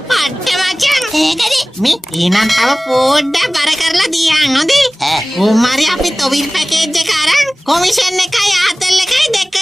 පට්ට මචං ඒකනේ. මේ ඊනම් තව පොඩ්ඩක් බර කරලා දියන් හොඳේ ඈ. උමාරි අපි තොවිල් පැකේජ් එක අරන් කොමිෂන් එකයි ආතල් එකයි දෙකම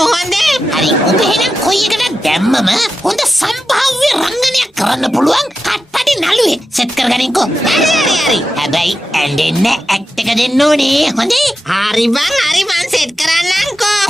හොඳේ හරි ඔබ එහෙනම් කොයි එකට දැම්මම හොඳ සම්භාව්‍ය රංගනයක් කරන්න පුළුවන් කට්ටඩි නළුවේ සෙට් කරගනින්කෝ. හරි හරි හරි හැබැයි ඇඬෙන්න ඇක්ට් එක දෙන්න ඕනේ. හොඳේ? හරි බං හරි මං සෙට් කරන්නම්කෝ.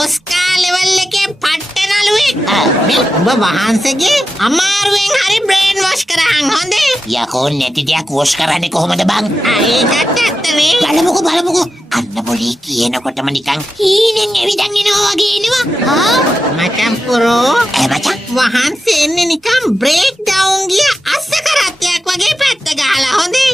ඔස්කා ලෙවල් එකේ පට්ට නළුවෙක් ආ. මේ උඹ වහන්සේගේ අමාරුවෙන් හරි බ්‍රේන් වොෂ් කරහන් හොඳේ යකෝ නැති දෙයක් වොෂ් කරන්නේ කොහොමද බං? ඒකත් ඇත්තනේ බලමුකෝ බලමුකෝ. අන්න බොලී කියනකොටම නිකන් හීනෙන් ඇවිදන් එනවා වගේ එනවා. ආ. මචං පුරෝ ඈ මචං. වහන්සේ එන්නේ නිකන් බ්‍රේක් ඩවුන් ගිය අස්ස කරත්තයක් වගේ පැත්ත ගහලා හොඳේ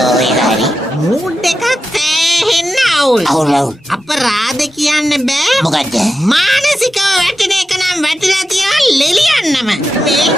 ඔය හරි. මූඩ් එකත් සෑහෙන්න අවුල් අවුල් අවුල්. අපරාධ කියන්න බෑ මොකද්ද? මානසිකව වැටෙන එක නම් වැටිලා තියෙනවා ලෙලියන්නම මේ.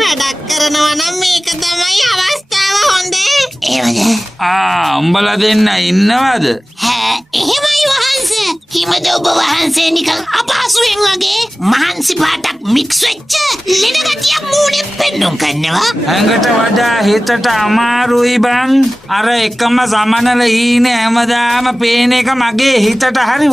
වැඩක් කරනවා නම් මේක තමයි අවස්ථාව හොඳේ එහෙමද? ආ උඹලා දෙන්න ඉන්නවද හැ එහෙමයි වහන්සේ. හිමද ඔබ වහන්සේ නිකන් අපහසුයෙන් වගේ මහන්සි පාටක් මික්ස් වෙච්ච ලෙඩ ගතියක් මූණෙන් පෙන්නුම් කරනවා. ඇඟට වඩා හිතට අමාරුයි බං අර එකම සමනල හීනේ හැමදාම පේන එක මගේ හිතට හරි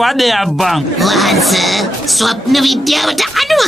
වදයක් බං වහන්සේ ස්වප්න විද්‍යාවට අනුව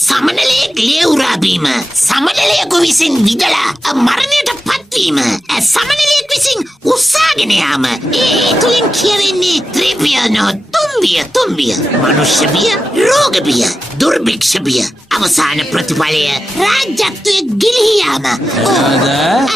සමනලයෙක් ලියවුරාබීම සමනලයෙකු විසින් විදලා මරණයට පත්වීම සමනලයෙක් විසින් උත්සාගෙන යාම. ඒ තුළින් කියවෙන්නේ ත්‍රිපිය නො තුම්බිය තුම්බිය. මනුෂ්‍ය බිය රෝග බිය දුර්භික්ෂ බිය අවසාන ප්‍රතිඵලය රාජ්‍යත්වය ගිලිහි යාම. ඕ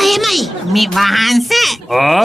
එහෙමයි. මේ වහන්සේ?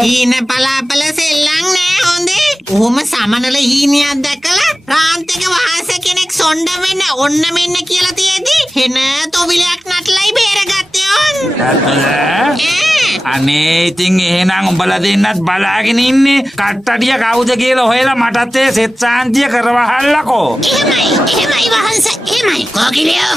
හීන පලාපල සෙල්ලං නෑ හොඳේ. ඔහොම සමනල හීනයක් දැකලා ප්‍රාන්තික වහන්සේ කෙනෙක් සොණ්ඩ වෙන්න ඔන්න මෙන්න කියලා තියෙදි හෙන තොවිලයක් නටලයි බේරගත්තේ ඔන් ඇත්තද ඈ. අනේ ඉතින් එහෙනම් උඹලා දෙන්නත් බලාගෙන ඉන්නේ කට්ටඩිය කවුද කියලා හොයලා මටත් ඒ සෙත් සාන්තිය කරවහල්ලකෝ. එහෙමයි එහෙමයි වහන්ස එහෙමයි. කෝකිලියෝ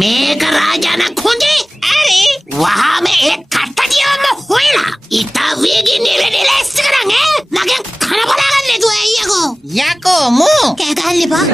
මේක රාජානක් හොඳේ. හරි වහාම ඒ කට්ටටියම හොයලා ඉතා වේගෙන් එවෙන ලැස්ති කරන්න ඈ. මගෙන් කන බලාගන්න නැතුව අයියකෝ යකෝ මූ. කෑ ගහන්න එපා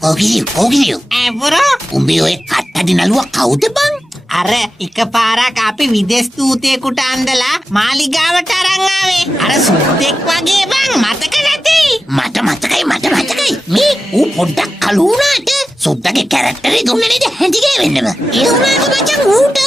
කෝකිලියෝ කෝකිලියෝ ඇපුරෝ උඹේ ඔය කට්ටඩි නළුව කවුද බං? අර එක පාරක් අපි විදෙස් දූතයෙකුට අන්දලා මාලිගාවට අරන් ආවේ. අර සුද්දෙක් වගේ බං මතක නැති? මට මතකයි මට මතකයි. මේ ඌ පොඩ්ඩක් කළු වුණාට සුද්දගේ කැරක්ටරේ දුන්නේ නේද හැඳිගේ වෙන්නම ඒ වුණාට මචං ඌට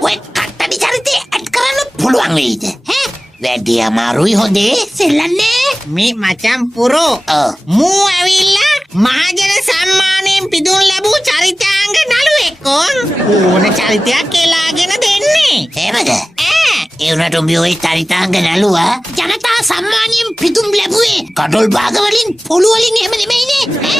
ඔය කට්ටඩි චරිතේ ඇඩ් කරන්න පුළුවන් වෙයිද? ඈ? වැඩි අමාරුයි හොඳේ. සෙල්ලන්නේ? මේ මචන් පුරෝ. මූ ඇවිල්ලා මහජන සම්මානයෙන් පිදුම් ලැබූ චරිතාංග නළුවෙක්කෝ ඕන චරිතයක් කෙලාගෙන දෙන්නේ. එහෙමද? ඈ. ඒ වුණාට උඹේ ඔය චරිතාංග නළුවා ජනතා සම්මානයෙන් පිතුම් ලැබුවේ කඩොල් භාග වලින් පොළු වලින් එහෙම නෙමෙයිනේ.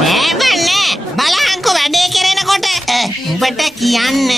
නෑ බන්නේ බලහන්කො වැඩේ. උඹට කියන්න.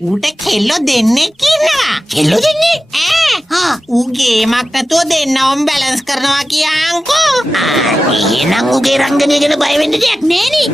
ඌට කෙල්ලො දෙන්නෙක් ඉන්නවා කෙල්ලෝ දෙන්නේ? ඈ. ඌගේ මක් නැතුව දෙන්නවම් බැලන්ස් කරනවා කියහන්කෝ ආ එහෙනම් උගේ රංගනය ගැන බය වෙන්න දෙයක් නෑනේ.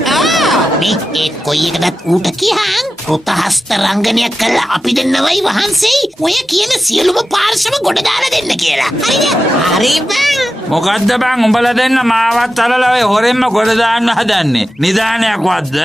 මේ ඒ කොයි එකටත් ඌට කියහන් කෘතහස්ත රංගනයක් කළා අපි දෙන්නවයි වහන්සේයි ඔය කියන සියලුම පාර්ශව ගොඩ දාලා දෙන්න කියලා. හරිද? හරි බං මොකද්ද බං උඹලා දෙන්න මාවත් අලලා ඔය හොරෙන්ම ගොඩ දාන්න හදන්නේ. නිදානයක් වද්ද?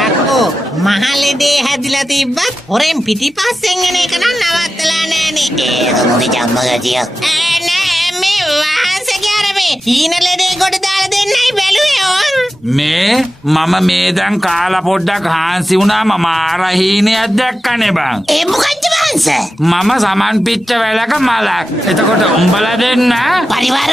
යකෝ මහලෙඩේ හැදිලා තිබ්බත් හොරෙන් පිටිපස්සෙන් එන එක නම් නවත්තලා නෑනේ ඒක මොකද ජම්මගතිය ඈ නෑ මේ වහන්සේගේ අර මේ හීන ලෙඩේ කොට දාලා දෙන්නයි බැලුවේ ඕන් මේ මම මේ දැන් කාලා පොඩ්ඩක් හාන්සි වුණා මම ආරහීනයක් දැක්කනේ බං. ඒ මොකද්ද වහන්ස මම සමන් පිච්ච වැලක මලක්. එතකොට උඹලා දෙන්න. පරිවාර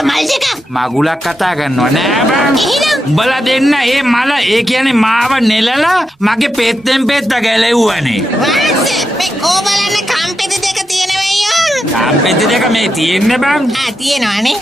මල් දෙක මගුලක් කතා කරනවා. නෑ බං. උඹලා දෙන්න ඒ මල. ඒ කියන්නේ මාව නෙලලා මගේ පෙත්තෙන් පෙත්ත ගැලෙව්වනේ. වහන්සේ මේ කෝ බලන්න කම්පෙති දෙක කාම්පෙති දෙක මේ තියෙන්නේ බං. ආ තියෙනවානේ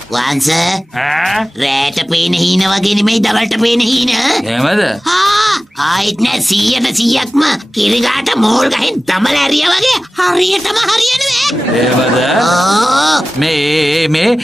ඈ රෑට පේන හීන වගේ නෙමෙයි දවල්ට පේන හීන එහෙමද? හා ආයිත් නෑ සීයට සීයක්ම කිරිගාට මෝල් ගහෙන් දමල ඇරිය වගේ හරියටම හරියනවේ එහෙමද? මේ මේ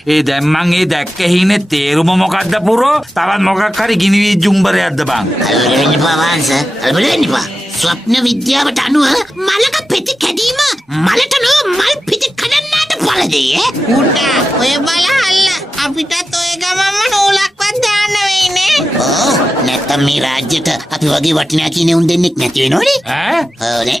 ඒ- දැන් මං ඒ දැක්ක හිනේ තේරුම මොකද්ද පුරෝ? තවත් මොකක් හරි ගිනි ජුම්බරයක්ද බං? අල්බල වෙන්න එපා වහන්ස අල්බල වෙන්න එපා ස්වප්න විද්‍යාවට අනුව මලක පෙති කැඩීම මලට නොව මල් පිටි කඩන්නාට පලදේ ඈ උටා ඔය බලහල්ල අපිටත් ඔය ගමම්ම නූලක්වත් දාන්න වෙයිනේ. ඕ නැත්තම් මේ රාජ්‍යට අපි වගේ වටිනා කියන උන් දෙන්නෙක් නැති වෙනවනේ. ඈ? ඕ නේ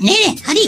නේ. හරි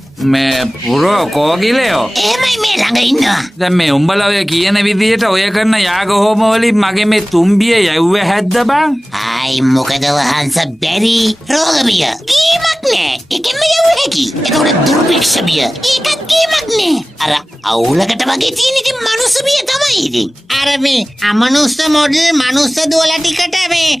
මේ පුරෝ කෝගිලයෝ. එහෙමයි මේ ළඟ ඉන්නවා. දැන් මේ උඹලා ඔය කියන විදිහට ඔය කරන යාග හෝම වලින් මගේ මේ තුම්බිය යව්ව හැද්ද බං? ආයි මොකද වහන්ස බැරි? රෝගබිය ගීමක් නෑ. එකෙන්ම යව හැකි. එතකොට දුර්භික්ෂ බිය ඒකත් ගීමක් නෑ. අර අවුලකට වගේ තියෙන ඉතින් මනුස්ස බිය තමයි ඉතින්. අර මේ අමනුස්ස මොඩල් මනුස්ස දුවල ටිකට මේ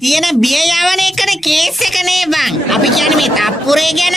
තියෙන බිය යවන එකට කේස් එක නේ බං. අපි කියන්නේ මේ තප්පුරේ ගැන.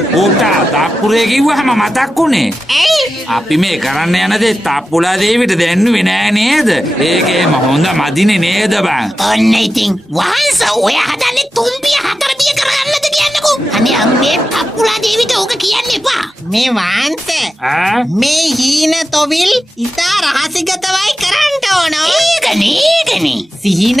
ඌටා තප්පුරේ කිව්වහම මතක් වුණේ. ඇයි? අපි මේ කරන්න යන දේ තප්පුලා දේවිට දැන්නුවේ නෑ නේද? ඒකේම හොඳ මදිනේ නේද බං? ඔන්න ඉතින් වහන්ස ඔය හදන්නේ තුම්බිය හතර බිය කරගන්නද කියන්නකෝ අනේ අම්මේ කප්පුලා දේවිට ඕක කියන්න එපා මේ වහන්ස ඈ? මේ හීන තොවිල් ඉතා රහසිගතවයි කරන්න ඕන ඒකනේ ඒකනේ සිහින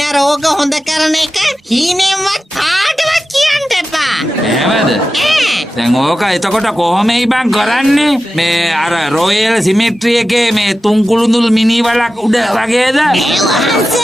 රෝග හොඳ කරන එක හීනෙන්වත් කාටවත් කියන්න එපා එහෙමද? ඈ දැන් ඕක එතකොට කොහොමයි බං කරන්නේ? මේ අර රොයල් සිමෙට්‍රි එකේ මේ තුන් කුළුඳුල් මිනි වලක් උඩ වගේද? ඒ වහන්ස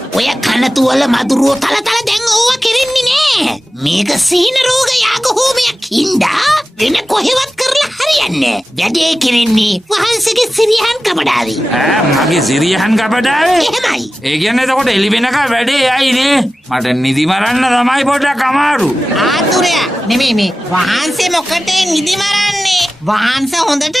ඔය කනතුවල මදුරුව තල තල දැන් කෙරෙන්නේ නෑ මේක සීන රෝග යාග හෝමයක් හින්දා වෙන කොහෙවත් කරලා හරියන්නේ වැඩේ කෙරෙන්නේ වහන්සගේ සිරියහන් කපඩාවි ඈ මගේ සිරියහන් කපඩාවේ? එහෙමයි ඒ කියන්නේ එතකොට එලි වෙනකම් වැඩේ යයි නේ. මට නිදි මරන්න තමයි පොඩ්ඩක් අමාරු. ආතුරයා නෙමෙයි මේ වහන්සේ මොකටේ නිදි මරන්නේ වහන්ස හොඳට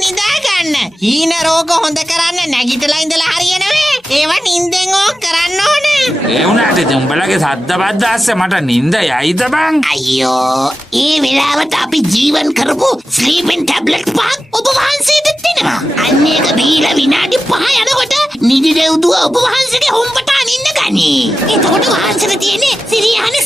නිදා ගන්න හීන රෝග හොඳ කරන්න නැගිටලා ඉඳලා හරියනවේ ඒවා නින්දෙන් ඕන් කරන්න ඕන ඒ වුණාට ඉතින් උඹලගේ සද්ද බද්ද ඇස්සේ මට නිින්ද යයිද බං? අයියෝ ඒ වෙලාවට අපි ජීවන් කරපු ස්ලීපෙන් ටැබ්ලට් පහක් ඔබ වහන්සේට දෙන හිතෙනවා. අන්න ඒක බීලා විනාඩි 5 යනකොට නිදි දෙව්දුව ඔබ වහන්සේගේ හොම්බට අනින්න ගනී. එතකොට වහන්සේට තියෙන්නේ සිරියානේ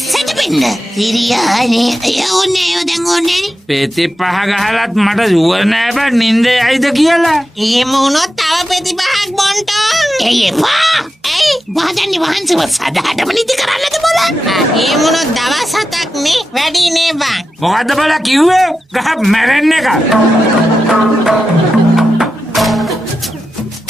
සැතපෙන්න. සිරියානේ ඕනේ දැන් ඕනේ. පෙති පහ ගහලත් මට ෂුවර් නෑ බෑ නින්ද යයිද කියලා. එහෙම වුණොත් තව පෙති පහක් බොන්ටෝ. එයි එපා. ඇයි? වාදන්නේ වහන්සේව සදාටම නිදි කරන්නද බලන්න. එහෙම වුණොත් දවස් හතක් නේ වැඩි නේ බං. මොකද්ද බලා කිව්වේ? ගහ මැරෙන්න එක.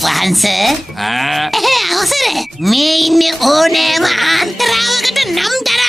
වහන්සේ ආ, එහේ අවසර මේ ඉන්නේ ඕනෑම ආන්තරාවකට නම් දරාපු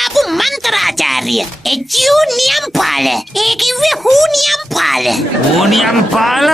මන්තරාචාර්ය එච්චියු නියම්පාල ඒ කිව්වේ හූ නියම්පාල ඕනියම් පාල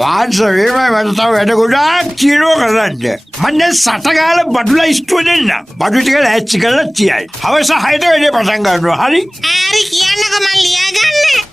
වාන්සවේමයි මට තව වැඩ ගොඩාක් චීරෝ කරන්න. මන්න සටගාල බඩුල ස්ටුව දෙන්න. බඩු ටික ලෑච්චි කරලා තියයි. හවස හයට වැඩේ පටන් ගන්නවා. හරි? ආරි කියන්නකො මං ලියාගන්න.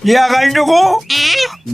ලියාගන්නකෝ?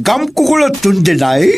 ගම් කුකුල තුන් දෙනයි.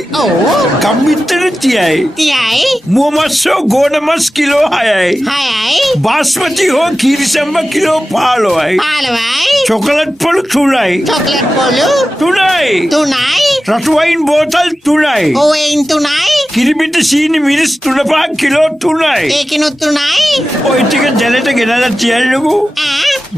ගම්මිත්තර තියයි. තියයි. මුවමස්සෝ ගෝනමස් කිලෝ හයයි. හයයි. බස්මති හෝ කිරිසම්ම කිලෝ පාලොවයි. පාලවයි. චොකලට් පොළු තුනයි. චොක්ලට් පොලු. තුනයි. තුනයි. රටුවයින් බෝතල් තුනයි. ඕවෙන් තුනයි. කිරිමිට සීනි මිරිස් තුනපා කිලෝ තුනයි. ඒකිනුත් තුනයි. ඔය ටික ජලට ගෙනලා තියන්නකෝ.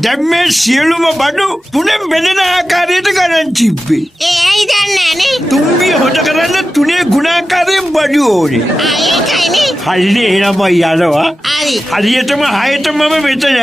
දැන් මේ සියලුම බඩු තුනෙන් බෙදෙන ආකාරයට ගණන් තිබ්බේ. ඒ ඇයි දන්නේ නේ? තුම්බිය හොට කරන්න තුනේ ගුණාකාරයෙන් බඩු ඕනේ. එහෙනම් මම යනවා. හරි. හරියටම හයට මම මෙතන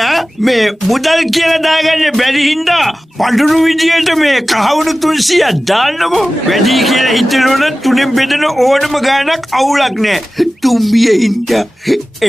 මේ මුදල් කියලා දාගන්න බැරි හින්දා පඩුරු විදියට මේ කහවණු 300ක් දාන්නකෝ. වැඩි කියලා හිතනොන තුනෙන් බෙදෙන ඕනම ගාණක් අවුලක් නෑ. තුම්බිය හින්දා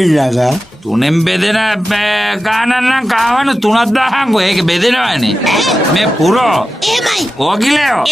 එන්නගා. තුනෙන් බෙදෙන බෑ, ගානක් නම් කාවන තුනක් දාහන්කෝ ඒක බෙදෙනවනේ. මේ පුරෝ. ඕකිලයෝ.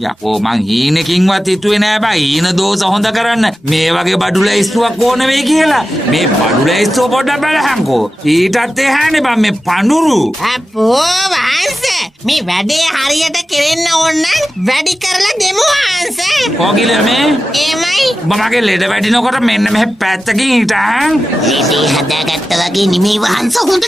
යකෝ මං හීනකින්වත් හිතුවේ නෑ බා. හීන දෝෂ හොඳ කරන්න. මේ වගේ බඩු ලැයිස්තුවක් ඕන වෙයි කියලා. මේ බඩු ලැයිස්තුව පොඩ්ඩක් බලහන්කෝ ඊටත් එහානේ බං මේ පඳුරු. අපෝ වහන්සේ මේ වැඩේ හරියට කෙරෙන්න ඕන නම් වැඩි කරලා දෙමු වහන්සේ. කෝකිල මේ? එමයි. උඹ මගේ ලෙඩ වැටිනකොට මෙන්න මෙහෙ පැත්තකින් හිටහන්. ලෙඩේ හදාගත්ත වගේ නෙමේ වහන්ස හොඳ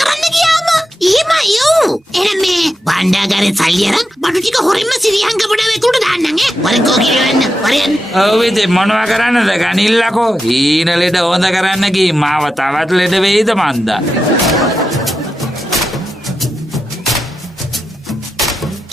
කරන්න ගියාම. එහෙමයි යෝ එහෙනම් මේ බණ්ඩාගාරෙන් සල්ලි අරන් බඩු ටික හොරෙන්ම සිරියංග බඩ වෙතුට දාන්නම් ඈ. වරෙන් කෝකිලවන්න වරෙන්. ඔව් ඉතින් මොනවා කරන්නද? ගනිල්ලකෝ. හීන ලෙඩ හොඳ කරන්න ගිහින් මාව තවත් ලෙඩ වෙයිද මන්දා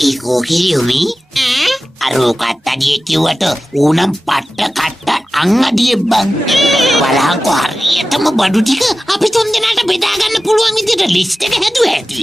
ඒ කෝකිලියුමි ඈ? අරෝකත් අඩිය කිව්වට ඌනම් පට්ට කට්ට අං අඩිය බං. බලහන්කෝ හරියටම බඩු ටික අපි තුන් දෙනාට බෙදා ගන්න පුළුවන් විදිහට ලිස්ට් එක හැදුවා ඇති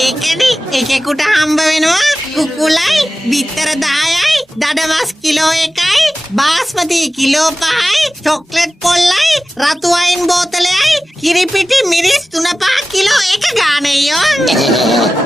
ඒකනේ. එකෙකුට හම්බ වෙනවා කුකුලයි බිත්තර 10යි දඩමස් කිලෝ එකයි බාස්මති කිලෝ 5යි චොක්ලට් පොල්ලයි රතු වයින් බෝතලයයි කිරිපිටි මිරිස් 3 කිලෝ එක ගානයෝ.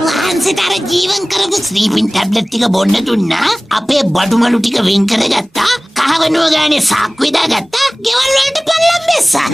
වහන්සේට අර ජීවන් කරපු ස්ලීපින් ටැබ්ලට් ටික බොන්න දුන්නා. අපේ බඩුමලු ටික වෙන් කරගත්තා. කහවනුව ගානේ සාක්කු විදාගත්තා. ගෙවල් වලට පල්ලම් බැස්සා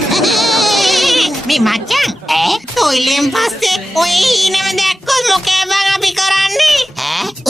මේ මචං ඈ? තොයිලෙන් පස්සේ ඔය හීනම දැක්කොත් මොකෑ බං අපි කරන්නේ ඈ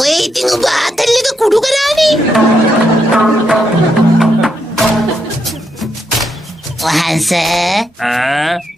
ඔය ඉතින් ඔබ ආතල් එක කුඩු කරානේ? වහන්සේ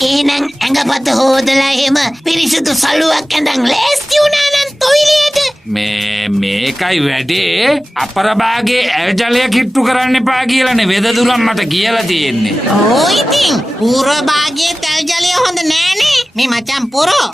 එහෙනම් ඇඟපත හොදලා එහෙම පිරිසිදු සලුවක් ඇඳන් ලෑස්ති වුණා නම් තොයිලයට මේ මේකයි වැඩේ. අපරභාගේ ඇල්ජලය කිට්ටු කරන්න එපා කියලනේ වෙදදුරම් මට කියලා තියෙන්නේ. ඕ ඉතින් පූර්ව භාගයේ තෙල් ජලය හොඳ නෑනේ. මේ මචං පුරෝ.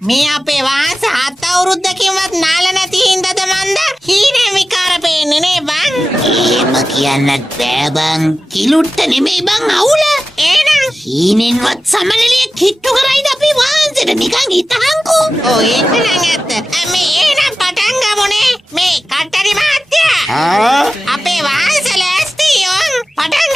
මේ අපේ වහන්ස හත් අවුරුද්දකින්වත් නාල නැති හින්දාද මන්ද? හීනේ විකාර පේන්නේ නේ බං. එහෙම කියන්නත් බෑ බං. කිලුට්ට නෙමෙයි බං අවුල. එහෙනම්? හීනෙන්වත් සමනලිය කිට්ටු කරයිද අපි වහන්සේට? නිකන් හිතහන්කෝ ඕ ඒක නම් ඇත්ත මේ එහෙනම් පටන් ගමුනේ මේ කට්ටරි මහත්තයා. ආ? අපේ වහන්ස ලෑස්ති යොන් පටන්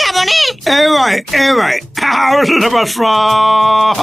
ගමුනේ. ඒවයි ඒවයි. අවසට පස්වා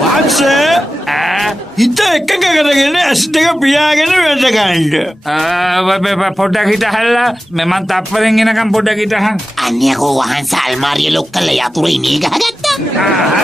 වහන්සේ ඈ? හිත එකක කරගෙන ඇස් දෙක පියාගෙන වැඩගන්න. ආ, ව- ව- ව- පොඩ්ඩක් හිටහල්ලා මෙමන් තප්පරෙන් එනකම් පොඩ්ඩක් හිටහන් අන්‍යකෝ වහන්ස අල්මාරිය ලොක් කරලා යතුරු ඉනේ ගහගත්තා.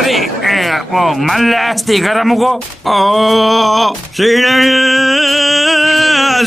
හරි. ඒ, ඕ මල් ලෑස්ති කරමුකෝ. ඕ සින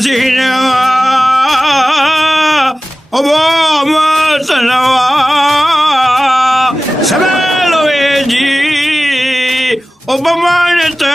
සිනවා slova, sebe lovedi, obomanete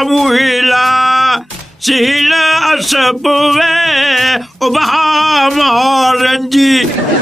amuhila, sihila asabove, obahama orendi,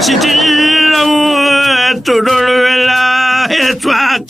sitila muetu dolvela, etuat,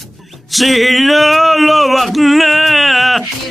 sihila lovakne,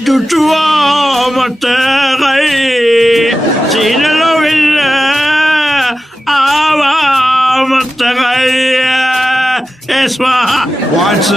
dutuwa omate gai, sihila lovedi, එස්වා වන්ස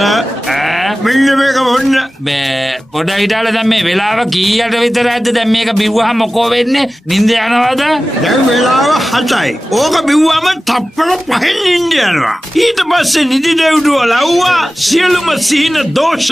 මෙල්ල මේක ඔන්න. බෑ පොඩ හිටාල දැන් මේ වෙලාව කීයට විතර ඇද්ද? දැන් මේක බිව්වහම මොකෝ වෙන්නේ? නින්ද යනවද? දැන් වෙලාව හතයි. ඕක බිව්වම තප්පර පහෙන් නින්ද යනවා. ඊට පස්සේ නිදි දෙව්ඩුව ලව්වා සියලුම සීන දෝෂ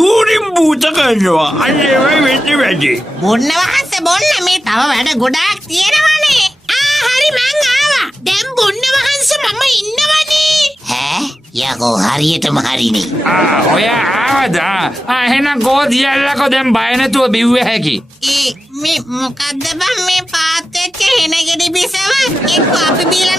දූරින් භූත කරනවා. අන්න ඒවයි වෙච්ච වැඩි. බොන්න වහන්ස බොන්න මේ තව වැඩ ගොඩාක් තියෙනවනේ. ආ හරි මං ආවා. දැන් බොන්න වහන්ස මම ඉන්නවනේ. ඈ යකෝ හරියටම හරිනේ. ආ ඔය ආවද? ආ එහෙනම් කෝ දියල්ලකෝ දැන් බය නැතුව බිව්ව හැකි. ඒ මේ මොකද්ද බං මේ පාත් වෙච්ච හෙනගෙඩි බිසව? එක්ක අපි බීලා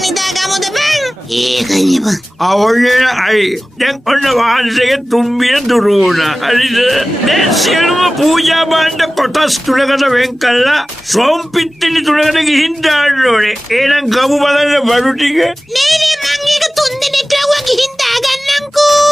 නිදාගමුද බං? ඒකනේ අවුල්ලෙන අයි දැන් ඔන්න වහන්සේගේ තුම්බිය දුරුණ හරිද? දැන් සියලුම පූජා බණ්ඩ කොටස් තුනකට වෙන් කල්ලා සෝම් පිට්ටිනි තුනකට ගිහින් දාන්න ඕනේ. එහෙනම් ගමු බලන්න බඩු ටික. නෑ නෑ මං ඒක තුන් දාගන්නම්කෝ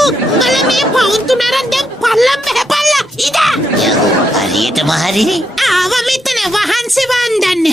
උඹලා මේ පවුන් තුන අරන් දැන් පල්ලම්. බහැපල්ලා ඉදා. යකෝ හරියටම හරිනේ ආව මෙතන වහන්සේ වන්දන්න.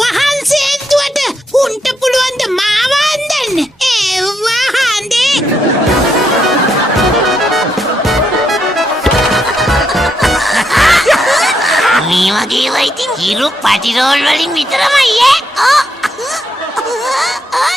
වහන්සේ ඇන්දුවට උන්ට පුළුවන්ද මාව අන්දන්න? ඒ වහන්දේ මේ වගේ ඒවා ඉතින් හිරු පටිරෝල් වලින් විතරමයි ඈ